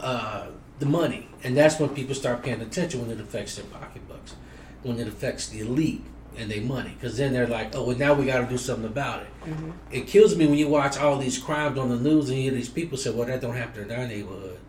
uh, the money," and that's when people start paying attention when it affects their pocketbooks, when it affects the elite and their money. Because then they're like, "Oh well, now we got to do something about it." Mm-hmm. it kills me when you watch all these crimes on the news and you hear these people say, "Well, that don't happen in our neighborhood,"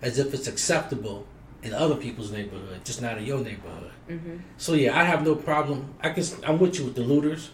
as if it's acceptable in other people's neighborhood, just not in your neighborhood. Mm-hmm. So yeah, I have no problem. I can, I'm with you with the looters,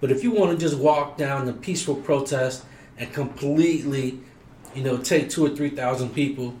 but if you want to just walk down the peaceful protest and completely, you know, take two or three thousand people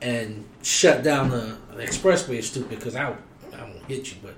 and shut down the, the expressway is stupid because I I won't hit you, but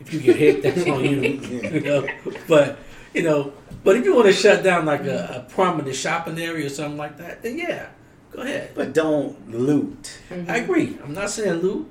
if you get hit, that's on you. you know, but you know, but if you want to shut down like a, a prominent shopping area or something like that, then yeah, go ahead. But don't loot. Mm-hmm. I agree. I'm not saying loot,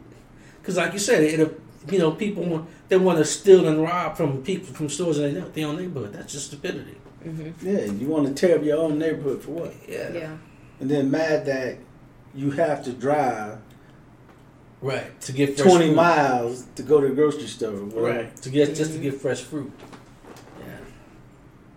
because like you said, it you know people want they want to steal and rob from people from stores in their, their own neighborhood. That's just stupidity. Mm-hmm. Yeah, you want to tear up your own neighborhood for what? Yeah. Yeah. And then mad that you have to drive Right. To get fresh 20 fruit. miles to go to the grocery store. or whatever. Right. To get just to get fresh fruit. Yeah.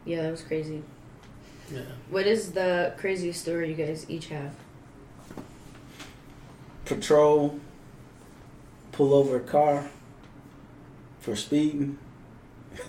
Yeah, that was crazy. Yeah. What is the craziest story you guys each have? Patrol, pull over a car for speeding.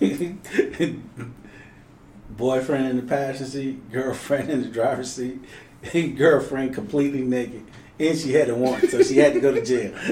Boyfriend in the passenger seat, girlfriend in the driver's seat, and girlfriend completely naked. And she had a warrant, so she had to go to jail.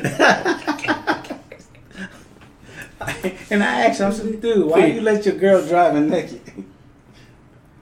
and I asked him, I said, dude, why you let your girl driving naked?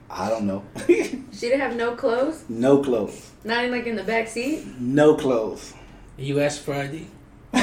I don't know. She didn't have no clothes? no clothes. Not even like in the back seat? No clothes. You asked for ID.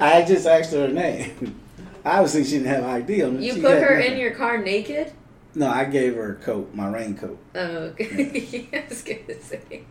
I just asked her her name. Obviously, she didn't have ID on it. you She put her nothing. in your car naked? No, I gave her a coat, my raincoat. Oh, okay. I was gonna say.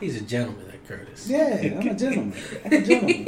He's a gentleman, that Curtis. Yeah, I'm a gentleman. I'm a gentleman.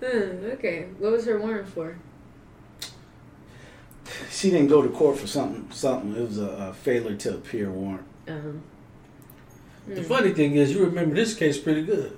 Hmm, okay. What was her warrant for? She didn't go to court for something. Something. It was a, a failure to appear warrant. Um, The funny thing is, you remember this case pretty good.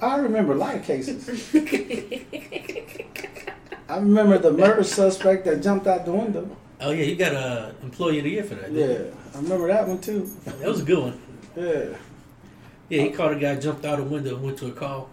I remember a lot of cases. I remember the murder suspect that jumped out the window. Oh yeah, you got a employee of the year for that. Yeah, didn't I remember that one too. that was a good one. Yeah. Yeah, he caught a guy jumped out a window and went to a call.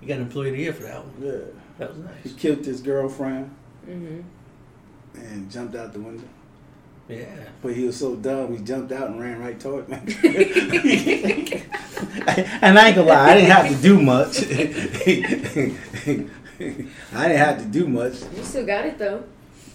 He got an employee of the year for that one. Yeah. That was nice. He killed his girlfriend hmm and and jumped out the window. Yeah. But he was so dumb, he jumped out and ran right toward me. and I ain't gonna lie, I didn't have to do much. I didn't have to do much. You still got it though.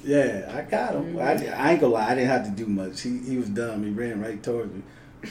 Yeah, I got him. I, I ain't gonna lie, I didn't have to do much. He he was dumb. He ran right toward me.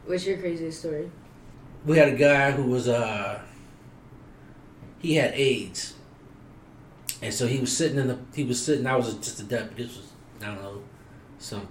What's your craziest story? We had a guy who was uh he had AIDS. And so he was sitting in the he was sitting. I was just a deputy. This was I don't know, some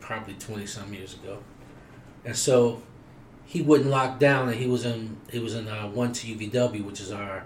probably twenty some years ago, and so he wouldn't lock down, and he was in he was in uh, one to UVW, which is our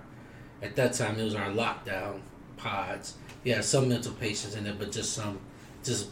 at that time it was our lockdown pods. Yeah, some mental patients in there, but just some just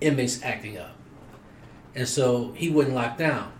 inmates acting up, and so he wouldn't lock down,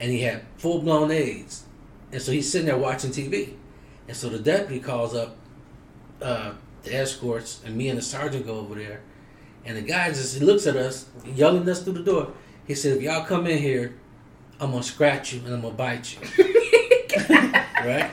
and he had full blown AIDS, and so he's sitting there watching TV, and so the deputy calls up uh, the escorts, and me and the sergeant go over there, and the guy just he looks at us, yelling us through the door. He said, "If y'all come in here, I'm gonna scratch you and I'm gonna bite you." right?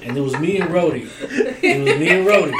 And it was me and Rody. It was me and Rody.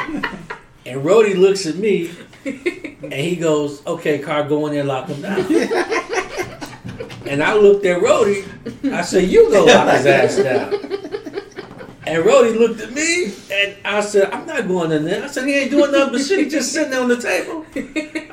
And Rody looks at me, and he goes, "Okay, Carr, go in there, lock him down." And I looked at Rody. I said, "You go lock his ass down." And Rody looked at me, and I said, "I'm not going in there." I said, "He ain't doing nothing but shit. He just sitting there on the table."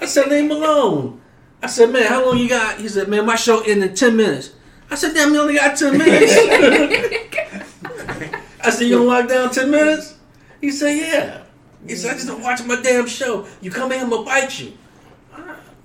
I said, "Leave him alone." I said, "Man, how long you got?" He said, "Man, my show ended in ten minutes." I said, "Damn, you only got ten minutes." I said, "You gonna lock down ten minutes?" He said, "Yeah." He said, "I just don't watch my damn show. You come in, I'm gonna bite you."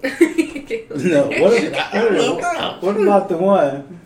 No, what, I love what, that. what about the one,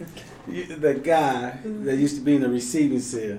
the guy that used to be in the receiving cell,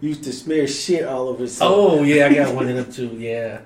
used to smear shit all over himself. Oh yeah, I got one of them too. Yeah.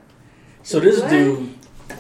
So this What? dude,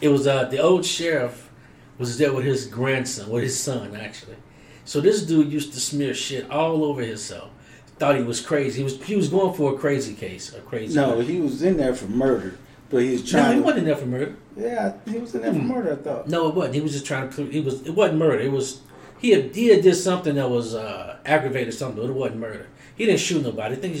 it was uh the old sheriff was there with his grandson, with his son actually. So this dude used to smear shit all over himself. Thought he was crazy. He was he was going for a crazy case, a crazy. no, murder. he was in there for murder, but he was trying. no, he to, wasn't there for murder. yeah, he was in there for Hmm. murder. I thought. No, it wasn't. He was just trying to. prove- He was. It wasn't murder. It was. He had did something that was uh, aggravated something, but it wasn't murder. He didn't shoot nobody. I think he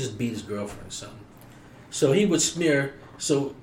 just beat his girlfriend or something. So he would smear. So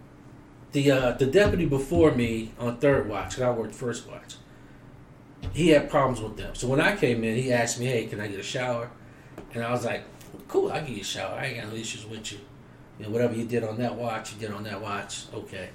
the uh, the deputy before me on third watch, 'cause I worked first watch. He had problems with them. So when I came in, he asked me, "Hey, can I get a shower?" And I was like, "Cool, I will give you a shower. I ain't got no issues with you. You know, whatever you did on that watch, you did on that watch. Okay."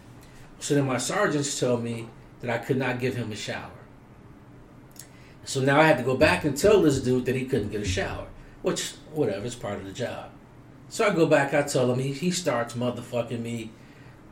So then my sergeants told me that I could not give him a shower. So now I had to go back and tell this dude that he couldn't get a shower, which, whatever, it's part of the job. So I go back, I tell him, he, he starts motherfucking me.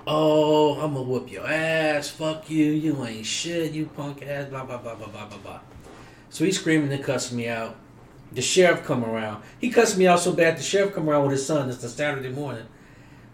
Oh, I'm gonna whoop your ass, fuck you, you ain't shit, you punk ass, blah, blah, blah, blah, blah, blah, blah. So he's screaming and cussing me out. The sheriff come around. He cussed me out so bad, the sheriff come around with his son, it's a Saturday morning.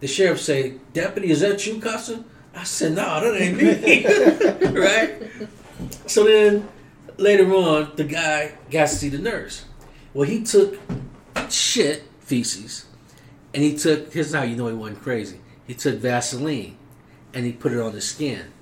The sheriff say, Deputy, is that you cussing? I said, no, that ain't me. right? So then later on, the guy got to see the nurse. Well, he took shit, feces, and he took, here's how you know he wasn't crazy. He took Vaseline and he put it on his skin.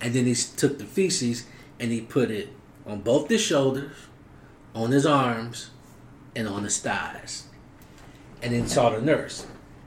And then he took the feces and he put it on both his shoulders, on his arms, and on his thighs. And then saw the nurse.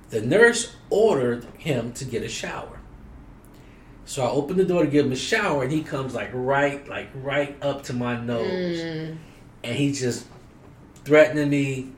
The nurse ordered him to get a shower. So I opened the door to give him a shower, and he comes like right, like right up to my nose, Mm. and he's just threatening me.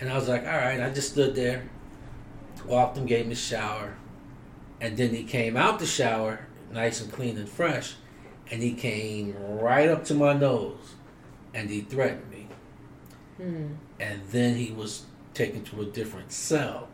And I was like, all right. I just stood there, walked him, gave him a shower, and then he came out the shower, nice and clean and fresh, and he came right up to my nose, and he threatened me. Mm. And then he was taken to a different cell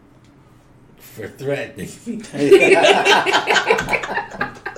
for threatening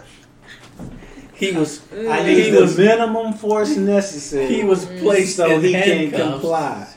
he was I mm. he need the was minimum force necessary. he was placed so in he can handcuffs. comply.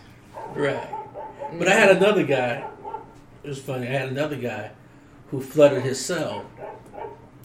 Right. But I had mm. another guy. It was funny. I had another guy who flooded his cell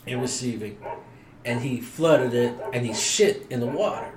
in receiving, and he flooded it, and he shit in the water.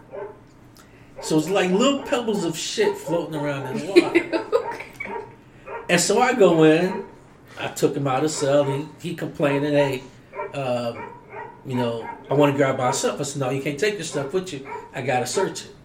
So it's like little pebbles of shit floating around in the water. and so I go in. I took him out of cell. He he complaining, hey, um, you know, I want to grab my stuff. I said, no, you can't take your stuff with you. I gotta search it.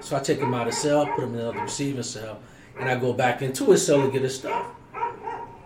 So I take him out of cell, put him in another receiving cell, and I go back into his cell to get his stuff.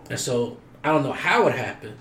And so I don't know how it happened,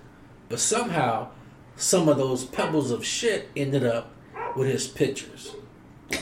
but somehow some of those pebbles of shit ended up with his pictures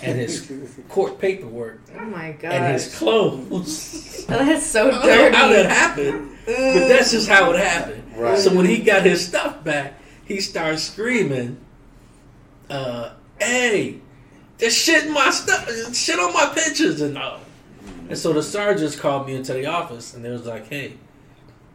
and his court paperwork Oh my god. and his clothes. That's so I don't dirty. know how that happened, but that's just how it happened. Right. So when he got his stuff back, he started screaming, uh, "Hey, there's shit in my stuff, shit on my pictures and all." And so the sergeants called me into the office and they was like, "Hey,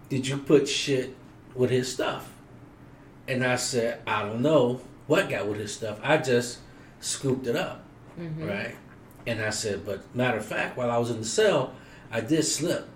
did you put shit with his stuff? And I said, I don't know what got with his stuff. I just scooped it up, Mm-hmm. right? And I said, but matter of fact, while I was in the cell, I did slip.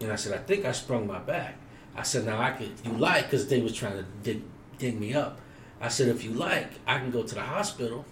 And I said, I think I sprung my back. I said, now I could, you like, because they was trying to dig, dig me up. I said, if you like, I can go to the hospital,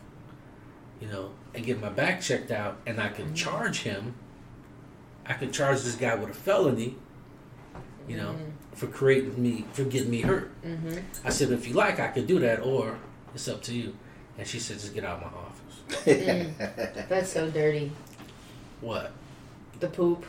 you know, and get my back checked out, and I can charge him. I could charge this guy with a felony, you know, for creating me, for getting me hurt. Mm-hmm. I said, if you like, I could do that, or it's up to you. And she said, just get out of my office. That's so dirty. What? The poop.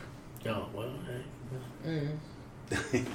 Oh, well, hey. Mm.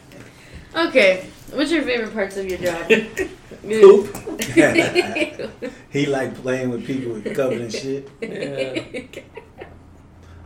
Okay, what's your favorite parts of your job? Poop. he like playing with people with covered in shit. Yeah.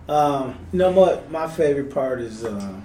Um, you know what? My favorite part is uh,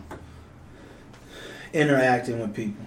interacting with people.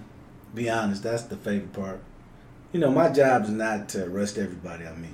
Be honest, that's the favorite part. You know, my job is not to arrest everybody I meet.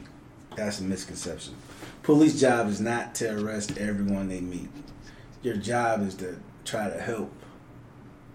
That's a misconception. Police job is not to arrest everyone they meet. Your job is to try to help.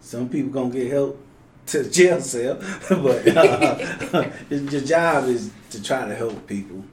Some people gonna get help to the jail cell, but uh, your job is to try to help people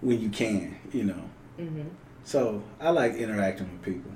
when you can. You know. hmm So I like interacting with people.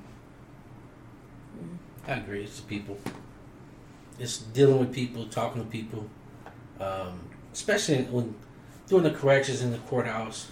I agree. It's people. It's dealing with people, talking to people, um, especially when doing the corrections in the courthouse.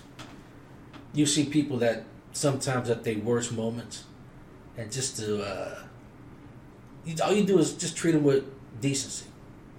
You see people that sometimes at their worst moments, and just to uh, you, all you do is just treat them with decency.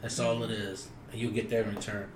That's all it is, and you'll get that in return.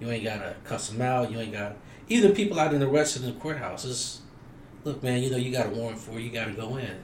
You ain't gotta cuss them out. You ain't got to. even people out in the rest of the courthouses. Look, man, you know you got a warrant for you. You got to go in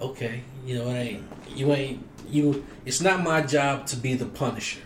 okay, you know, it ain't you ain't you. It's not my job to be the punisher.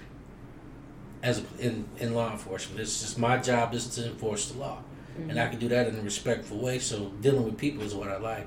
As a, in in law enforcement, it's just my job is to enforce the law, and I mm-hmm. can do that in a respectful way. So dealing with people is what I like,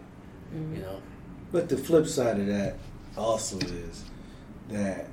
mm-hmm. you know. But the flip side of that also is that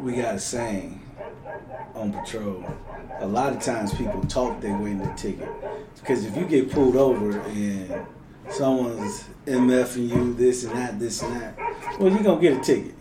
we got a saying on patrol. A lot of times people talk their way into the ticket. Because if you get pulled over and someone's MFing you, this and that, this and that, well, you're going to get a ticket.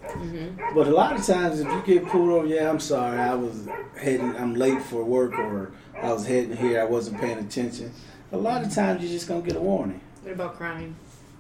But a lot of times, if you get pulled over, yeah, I'm sorry, I was heading, I'm late for work, or I was heading here, I wasn't paying attention. A lot of times, you're just gonna get a warning. What about crying?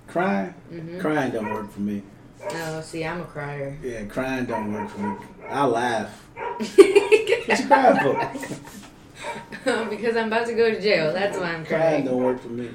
Crying, Mm-hmm. crying don't work for me. Oh, see, I'm a crier. Yeah, crying don't work for me. I laugh. What you crying for? because I'm about to go to jail. That's why I'm Crying crying. don't work for me.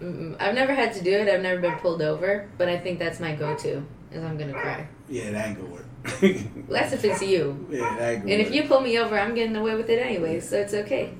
Mm-mm. I've never had to do it. I've never been pulled over, but I think that's my go-to. Is I'm gonna cry. Yeah, that ain't gonna work. Well, that's if it's you. yeah, that ain't gonna And work. if you pull me over, I'm getting away with it anyway, so it's okay.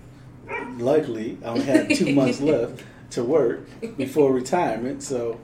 Luckily, I only have two months left to work before retirement, so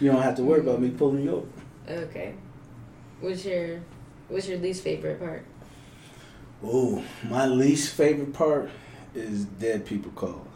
you don't have to worry about me pulling you over. Okay. What's your What's your least favorite part? Oh, my least favorite part is dead people calls.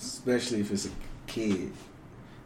Especially if it's a kid.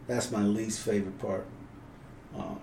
That's my least favorite part. Um,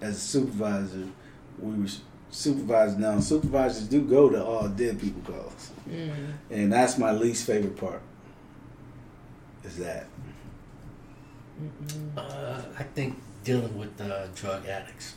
as a supervisor, we were supervisors now. Supervisors do go to all dead people calls. Mm. And that's my least favorite part. Is that. Uh, I think dealing with uh, drug addicts,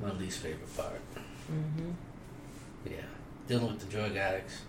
my least favorite part. Mhm. Yeah, dealing with the drug addicts.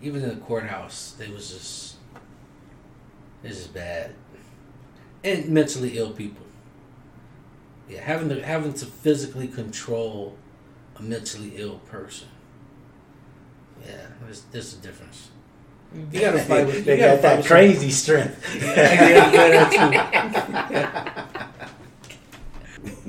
Even in the courthouse, they was just this is bad, and mentally ill people. Yeah, having to having to physically control a mentally ill person. Yeah, there's there's a difference. Mhm. You gotta fight with. they gotta got fight that with crazy strength.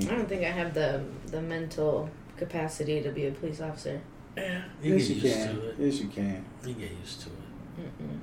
I don't think I have the the mental capacity to be a police officer. Yeah, you yes, get you used can. to it. Yes, you can. You get used to it. Mm-mm.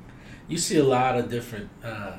you see a lot of different uh,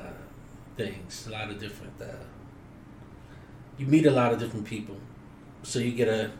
things, a lot of different. Uh, you meet a lot of different people, so you get a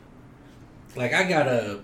like I got a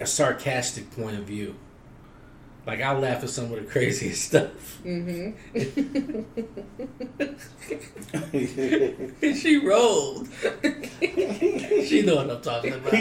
a sarcastic point of view. Like I laugh at some of the craziest stuff. Mm-hmm. she rolled. she know what I'm talking about.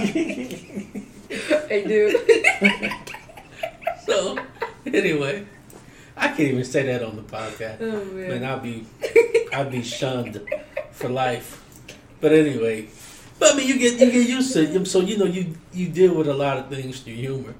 I do. So anyway, I can't even say that on the podcast. oh Man, man. I'll be, I'd be shunned for life. But anyway, but I mean, you get you get used to it. So you know you you deal with a lot of things through humor,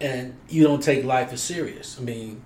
and you don't take life as serious. I mean,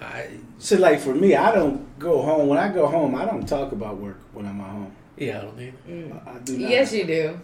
I So like for me, I don't go home. When I go home, I don't talk about work when I'm at home. yeah, I don't need. Mm. I, I do not. Yes, you do.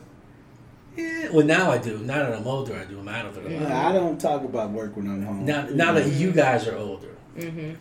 Yeah, well now I do. Now that I'm older, I do. I'm out of it a lot. Yeah, I don't talk about work when I'm home. Now, now that you guys are older, Mm-hmm.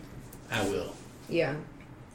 I will. Yeah.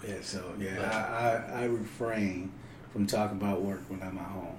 Yeah, so yeah, I, I, I refrain from talking about work when I'm at home.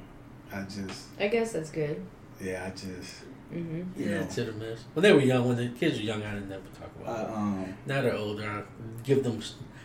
I just, I guess that's good. yeah, I just, Mm-hmm. Yeah, know, it's hit or miss. When they were young, when the kids were young, I didn't never talk about. it. um, Now they're older. I give them.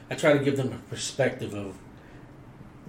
I try to give them a perspective of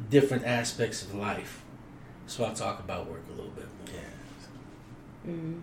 different aspects of life. So I'll talk about work a little bit more. yeah. Mm-hmm.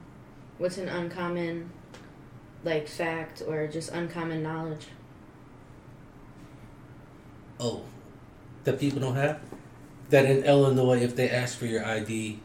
What's an uncommon, like fact or just uncommon knowledge? Oh, that people don't have. That in Illinois, if they ask for your ID,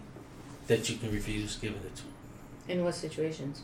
that you can refuse giving it to them. In what situations?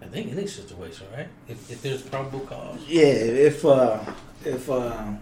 I think any situation, right? If, if there's probable cause. Yeah, if uh, if uh,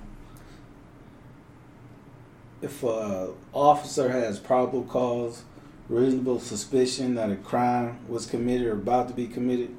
if uh, officer has probable cause, reasonable suspicion that a crime was committed or about to be committed,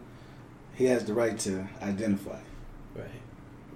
he has the right to identify. Right.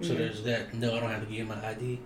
So Mhm. there's that. No, I don't have to give you my ID.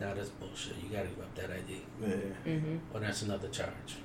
Now that's bullshit. You gotta give up that ID. Yeah. Mm-hmm. Well, that's another charge.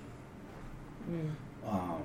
Mm. Um,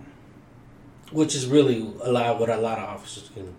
Which is really a lot what a lot of officers can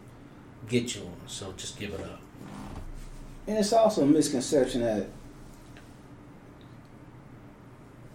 get you on. So just give it up. And it's also a misconception that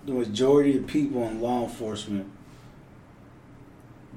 the majority of people in law enforcement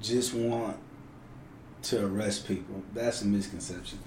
just want to arrest people. That's a misconception.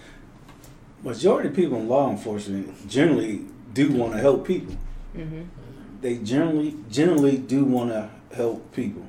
Majority of people in law enforcement generally do want to help people. Mm-hmm. They generally generally do want to help people.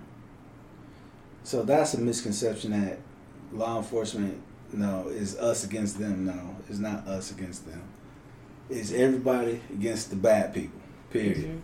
So that's a misconception that law enforcement no is us against them. No, it's not us against them. It's everybody against the bad people. Period.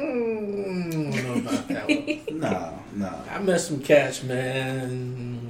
Mm, I don't know about that one. No, no. I met some cats, man.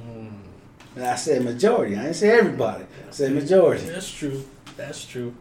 And I said majority. I didn't say everybody. I said majority. That's true. That's true.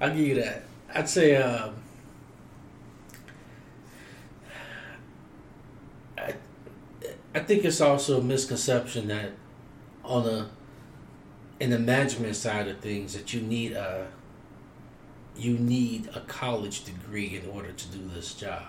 I'll give you that. I'd say um, I, I think it's also a misconception that on a in the management side of things that you need a you need a college degree in order to do this job.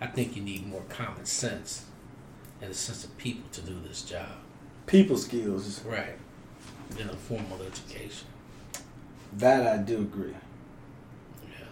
I think you need more common sense and a sense of people to do this job. People skills. Right. Than a formal education. That I do agree. Yeah.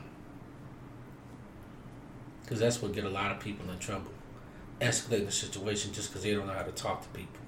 Because that's what get a lot of people in trouble. Escalating the situation just because they don't know how to talk to people.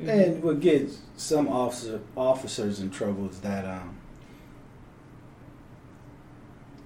And what gets some officer officers in trouble is that um,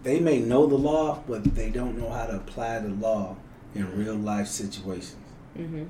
they may know the law, but they don't know how to apply the law in real life situations, Mm-hmm.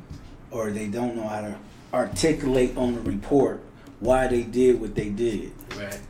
or they don't know how to articulate on the report why they did what they did. Right.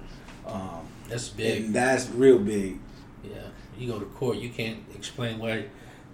Um, That's big. and that's real big. Yeah. You go to court, you can't explain why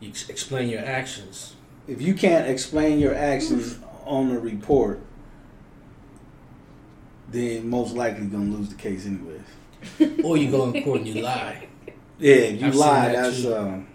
you explain your actions. If you can't explain your actions on the report, then most likely gonna lose the case anyways. or you go in court and you lie. Yeah, you I've lie, that that's um,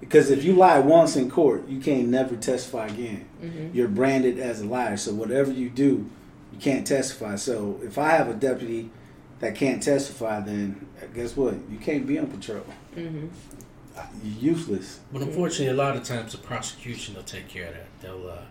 because if you lie once in court, you can't never testify again. Mm-hmm. You're branded as a liar. So whatever you do, you can't testify. So if I have a deputy that can't testify, then guess what? You can't be on patrol. Mm-hmm. You're useless. But unfortunately, a lot of times the prosecution will take care of that. They'll uh,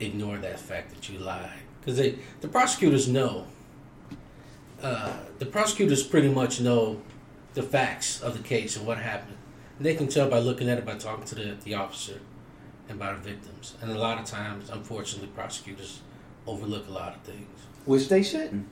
ignore that fact that you lied because they the prosecutors know. Uh, the prosecutors pretty much know the facts of the case and what happened. And they can tell by looking at it, by talking to the, the officer, and by the victims. And a lot of times, unfortunately, prosecutors overlook a lot of things. Which they shouldn't.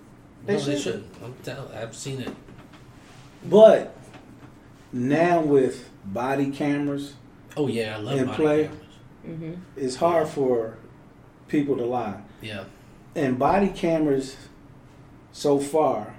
They no, shouldn't. shouldn't. I'm tell, I've seen it. But now with body cameras, Oh yeah, I love In body play. cameras. Mm-hmm. it's hard for people to lie. Yeah, And body cameras, so far,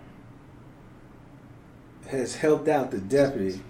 has helped out the deputy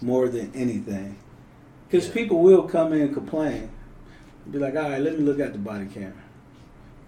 more than anything. Because Yeah. people will come in and complain. Be like, all right, let me look at the body camera.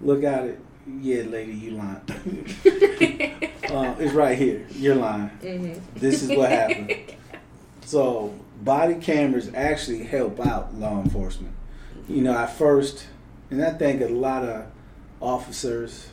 Look at it. Yeah, lady, you lying. uh, it's right here. You're lying. Mhm. This is what happened. So body cameras actually help out law enforcement. You know, at first, and I think a lot of officers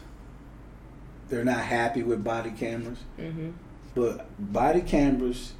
they're not happy with body cameras, Mhm. But body cameras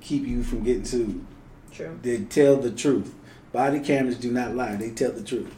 keep you from getting sued. True. They tell the truth. Body cameras do not lie. They tell the truth.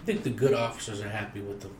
I think the good officers are happy with them.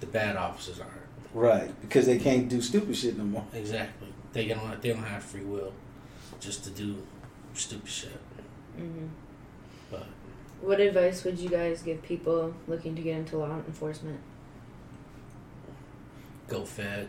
The bad officers aren't. Right, because they can't do stupid shit no more. Exactly. They don't. They don't have free will, just to do stupid shit. Mm-hmm. But What advice would you guys give people looking to get into law enforcement? go fed.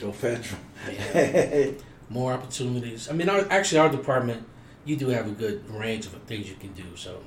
Go federal. Yeah. More opportunities. I mean, our, actually, our department, you do have a good range of things you can do. So,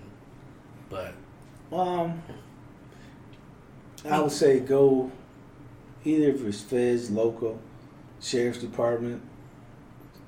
but Um, I would say go either if it's feds, local, sheriff's department,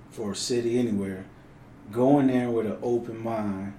for a city, anywhere. Go in there with an open mind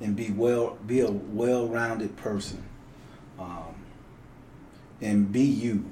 and be well, be a well-rounded person, um, and be you.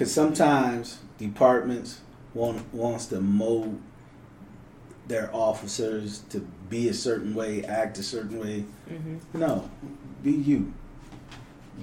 Because sometimes departments want wants to mold their officers to be a certain way, act a certain way. Mm-hmm. No, be you.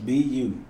Be you.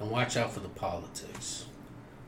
and watch out for the politics.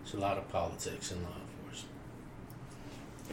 There's a lot of politics in law enforcement.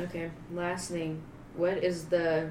Okay, last thing. What is the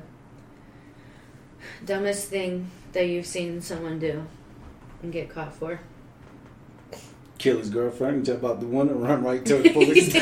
dumbest thing that you've seen someone do and get caught for? Kill his girlfriend and jump out the window and run right to the police.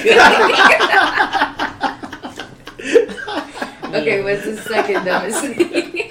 Okay, what's the second dumbest thing?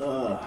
uh,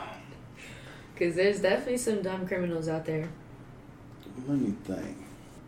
Because there's definitely some dumb criminals out there. let me think.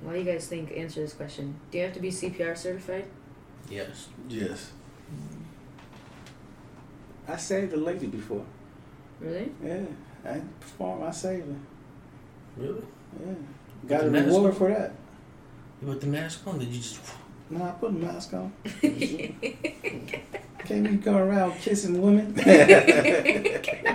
Why do you guys think answer this question? Do you have to be CPR certified? Yes. Yes. I saved a lady before. Really? Yeah. I performed. I saved her. Really? Yeah. Got a The reward for that. You put the mask on? Did you just? No, I put a mask on. Can't you go around kissing women?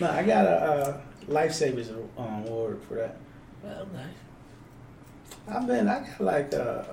no, I got a uh, lifesavers um, award for that. Well, nice. I've been, I got like uh,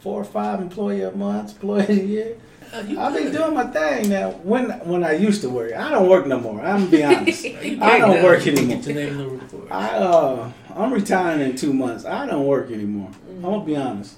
four or five employee a month, employee a year. Oh, I've been doing my thing now. When when I used to work, I don't work no more. I'm gonna be honest. I don't work anymore. The name the report. I uh, I'm retiring in two months. I don't work anymore. I'm gonna be honest.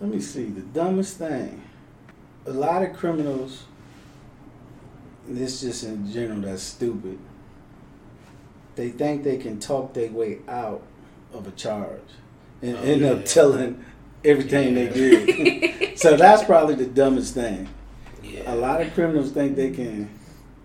Let me see the dumbest thing. A lot of criminals. This just in general that's stupid. They think they can talk their way out of a charge and Oh, end yeah. up telling everything Yeah. they did. so that's probably the dumbest thing. yeah. A lot of criminals think they can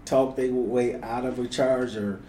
talk their way out of a charge, or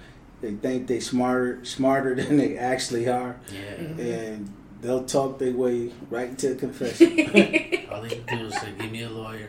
they think they smarter smarter than they actually are, Yeah. and they'll talk their way right into a confession. All they do is say, "Give me a lawyer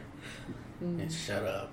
and shut up."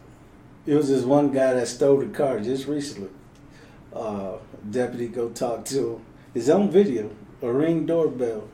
it was this one guy that stole the car just recently. Uh, deputy go talk to him. His own video, a ring doorbell.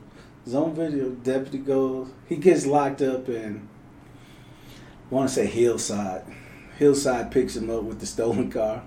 His own video. Deputy goes. He gets locked up in. I want to say Hillside. Hillside picks him up with the stolen car.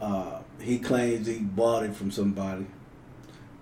Uh, he claims he bought it from somebody.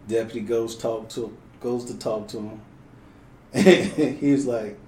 Deputy goes talk to goes to talk to him. he was like,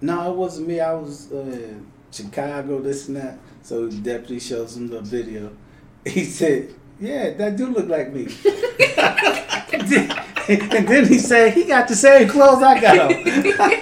"No, it wasn't me. I was uh, in Chicago, this and that." So the deputy shows him the video. He said, "Yeah, that do look like me." and then he said, "He got the same clothes I got on."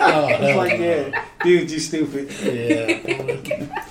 Oh, I was hell like, "Yeah, dude, you stupid." Yeah.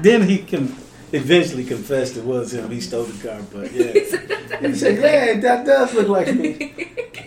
Then he can eventually confessed it was him. He stole the car, but yeah. he said, "Yeah, that does look like me.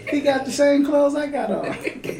He got the same clothes I got on."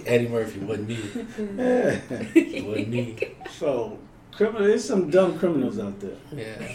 Eddie Murphy wasn't me. Yeah. It wasn't me. So, criminal. There's some dumb criminals out there. Yeah.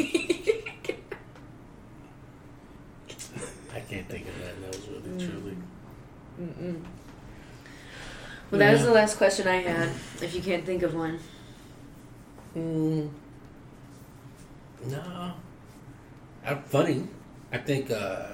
I can't think of that. That was really truly. Mm-mm. Well, that was the last question I had. If you can't think of one, Mm, no. i funny. I think uh,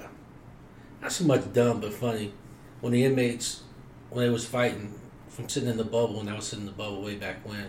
not so much dumb, but funny. When the inmates, when they was fighting from sitting in the bubble, and I was sitting in the bubble way back when,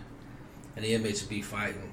and the inmates would be fighting,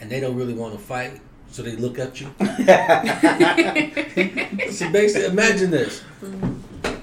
and they don't really want to fight, so they look at you. so basically, imagine this: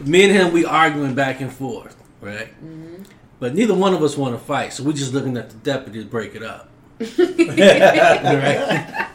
me and him, we arguing back and forth, right? Mm-hmm. But neither one of us want to fight, so we're just looking at the deputy to break it up. right?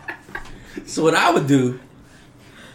So what I would do,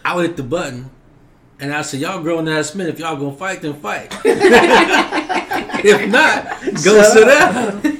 I would hit the button, and I say, "Y'all grown ass men, if y'all gonna fight, then fight. if not, go Shut sit down."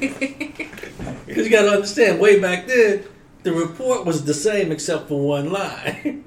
Because you got to understand, way back then, the report was the same except for one line.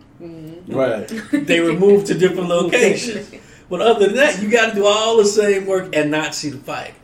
Right. they were moved to different locations. But other than that, you got to do all the same work and not see the fight.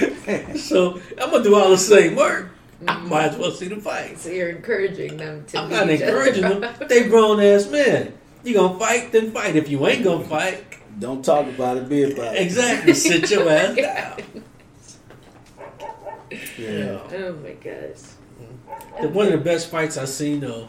so I'm gonna do all the same work. I might as well see the fight. So you're encouraging them to. I'm beat not encouraging them. up. They grown ass men. You gonna fight, then fight. If you ain't gonna fight, Don't talk about it, be about it. exactly, sit your ass down. Yeah. Oh my gosh. The, one of the best fights I've seen though,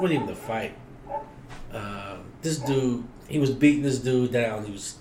wasn't even the fight. Uh, this dude, he was beating this dude down. He was,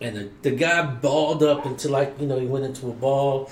and the, the guy balled up until like you know he went into a ball,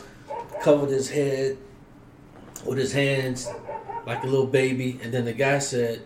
covered his head with his hands like a little baby, and then the guy said,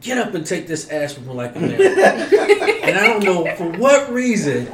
"Get up and take this ass from like a man." and I don't know for what reason,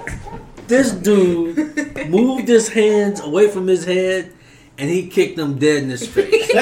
this dude moved his hands away from his head, and he kicked him dead in his face.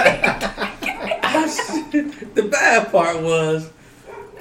the bad part was,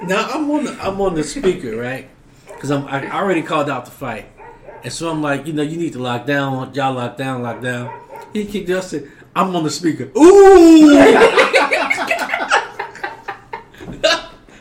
now I'm on the, I'm on the speaker, right? Because I'm I already called out the fight, and so I'm like, you know, you need to lock down, y'all lock down, lock down. He kicked us. Said, I'm on the speaker. Ooh!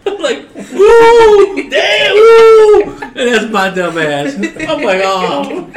I'm like, ooh, damn, ooh, and that's my dumb ass. I'm like, oh.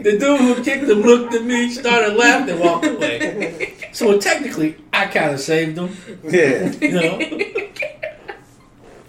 The dude who kicked him looked at me, started laughing, and walked away. So technically, I kind of saved him. Yeah. You know,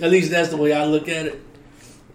at least that's the way I look at it.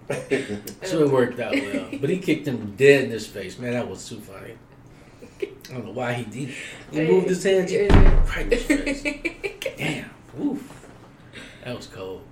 So it worked out well. But he kicked him dead in his face. Man, that was too funny. I don't know why he did it. He moved his hands right in his face. Damn. Oof. That was cold.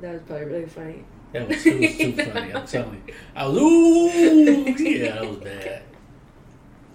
That was probably really funny. That was, it was too funny. I'm telling you. I was, ooh. Yeah, that was bad.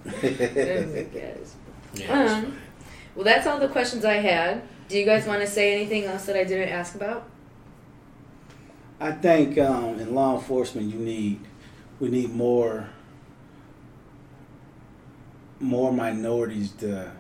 Oh my gosh. Yeah, Um. Well, that's all the questions I had. Do you guys want to say anything else that I didn't ask about? I think um, in law enforcement, you need we need more more minorities to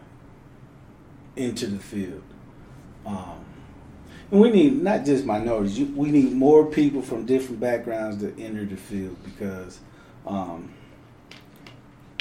enter the field. Um, and we need not just minorities. You, we need more people from different backgrounds to enter the field because um,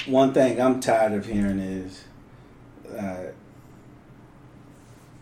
one thing I'm tired of hearing is uh,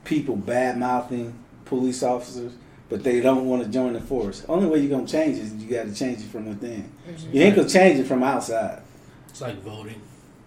people bad mouthing police officers but they don't want to join the force. Only way you're gonna change is you got to change it from within. You ain't gonna change it from outside. It's like voting.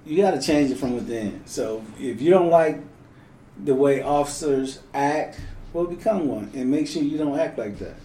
You got to change it from within. So if you don't like the way officers act, well, become one and make sure you don't act like that.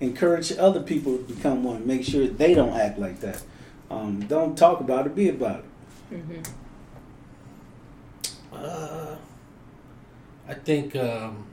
Encourage other people to become one. Make sure they don't act like that. Um, don't talk about it. Be about it. Mm-hmm. Uh, I think um,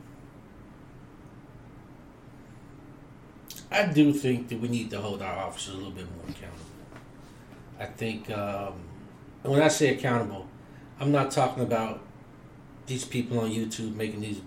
I do think that we need to hold our officers a little bit more accountable. I think um, when I say accountable, I'm not talking about these people on YouTube making these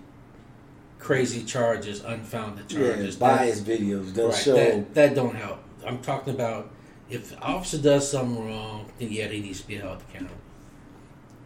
crazy charges, unfounded Yeah, charges. That- bias videos. They'll right, show. that, that don't help. I'm talking about if the officer does something wrong, then yeah, they need to be held accountable.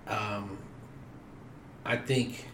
Um, I think,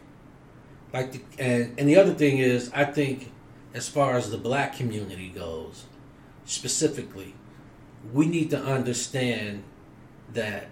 like, the, and and the other thing is, I think, as far as the black community goes, specifically, we need to understand that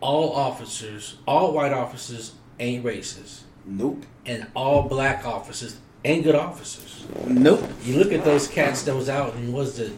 all officers, all white officers, ain't racist, Nope. and all black officers ain't good officers. Nope. You look at those cats that was out in was it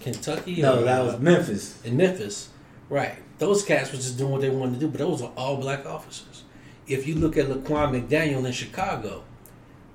Kentucky? No, or, that uh, was Memphis. in Memphis, right? Those cats were just doing what they wanted to do, but those were all black officers. If you look at Laquan McDaniel in Chicago,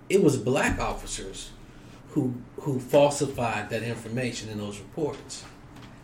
it was black officers who who falsified that information in those reports.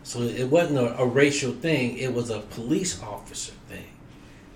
So it wasn't a, a racial thing; it was a police officer thing.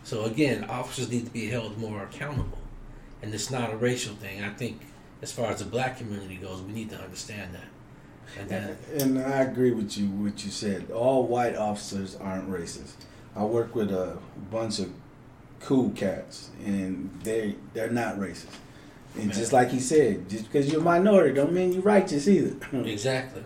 So again, officers need to be held more accountable, and it's not a racial thing. I think, as far as the black community goes, we need to understand that. And then, And I agree with you. What you said. All white officers aren't racist. I work with a bunch of cool cats, and they they're not racist. And just like he said, just because you're a minority, don't mean you're righteous either. exactly,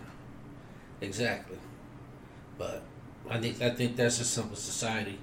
exactly. But I think I think that's a simple society.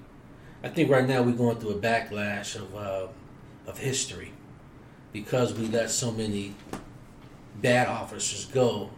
I think right now we're going through a backlash of uh, of history because we let so many bad officers go.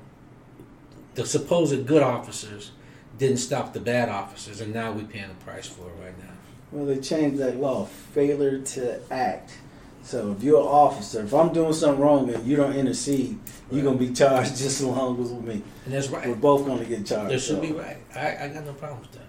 The supposed good officers didn't stop the bad officers, and now we're paying the price for it right now. Well, they changed that law, failure to act. So if you're an officer, if I'm doing something wrong and you don't intercede, you're gonna be charged just as long as with me. And that's right. We're both gonna get charged. That should so. be right. I, I got no problem with that.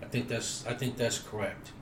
I think that's I think that's correct.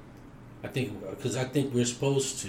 I think because I think we're supposed to,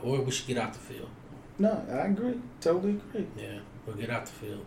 or we should get out the field. No, I agree. Totally agree. Yeah, we'll get out the field.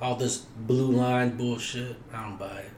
All this blue line bullshit, I don't buy it.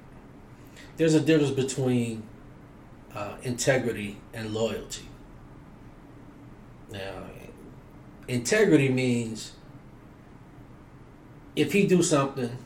There's a difference between uh, integrity and loyalty. Now, integrity means if he do something,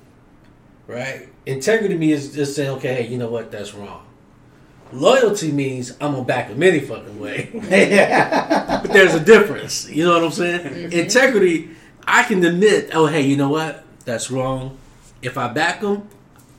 right? Integrity means just saying, okay, hey, you know what, that's wrong. Loyalty means I'm gonna back him any fucking way. but there's a difference. You know what I'm saying? Mm-hmm. Integrity, I can admit, oh hey, you know what? That's wrong. If I back him,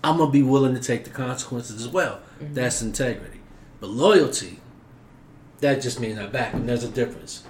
I'm gonna be willing to take the consequences as well. Mm-hmm. That's integrity. But loyalty, that just means I back him. There's a difference.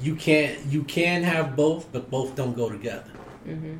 You can't you can have both, but both don't go together. Mm-hmm.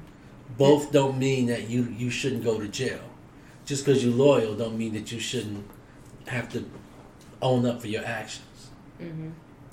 Both don't mean that you you shouldn't go to jail. Just because you're loyal don't mean that you shouldn't have to own up for your actions. Mm-hmm.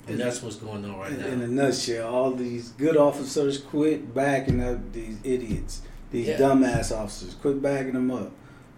And that's what's going on right In, now. in a nutshell, all these good officers quit backing up these idiots, these Yeah. dumbass officers. Quit backing them up.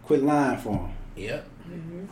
Quit lying for them. Yep. Mm-hmm.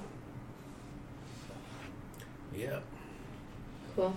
Yep. Cool.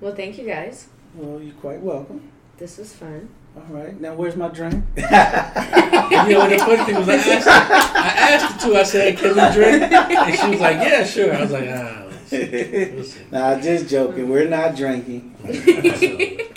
Well, thank you guys. Well, you're quite welcome. This was fun. All right, now where's my drink? you know, the funny thing was, I asked, her, I asked her too. I said, "Can we drink?" And she was like, "Yeah, sure." I was like, "Ah." let's. We'll see. nah, just joking. We're not drinking.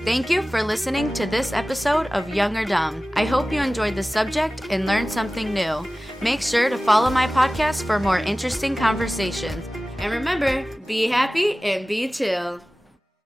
Thank you for listening to this episode of Young or Dumb. I hope you enjoyed the subject and learned something new. Make sure to follow my podcast for more interesting conversations. And remember, be happy and be chill.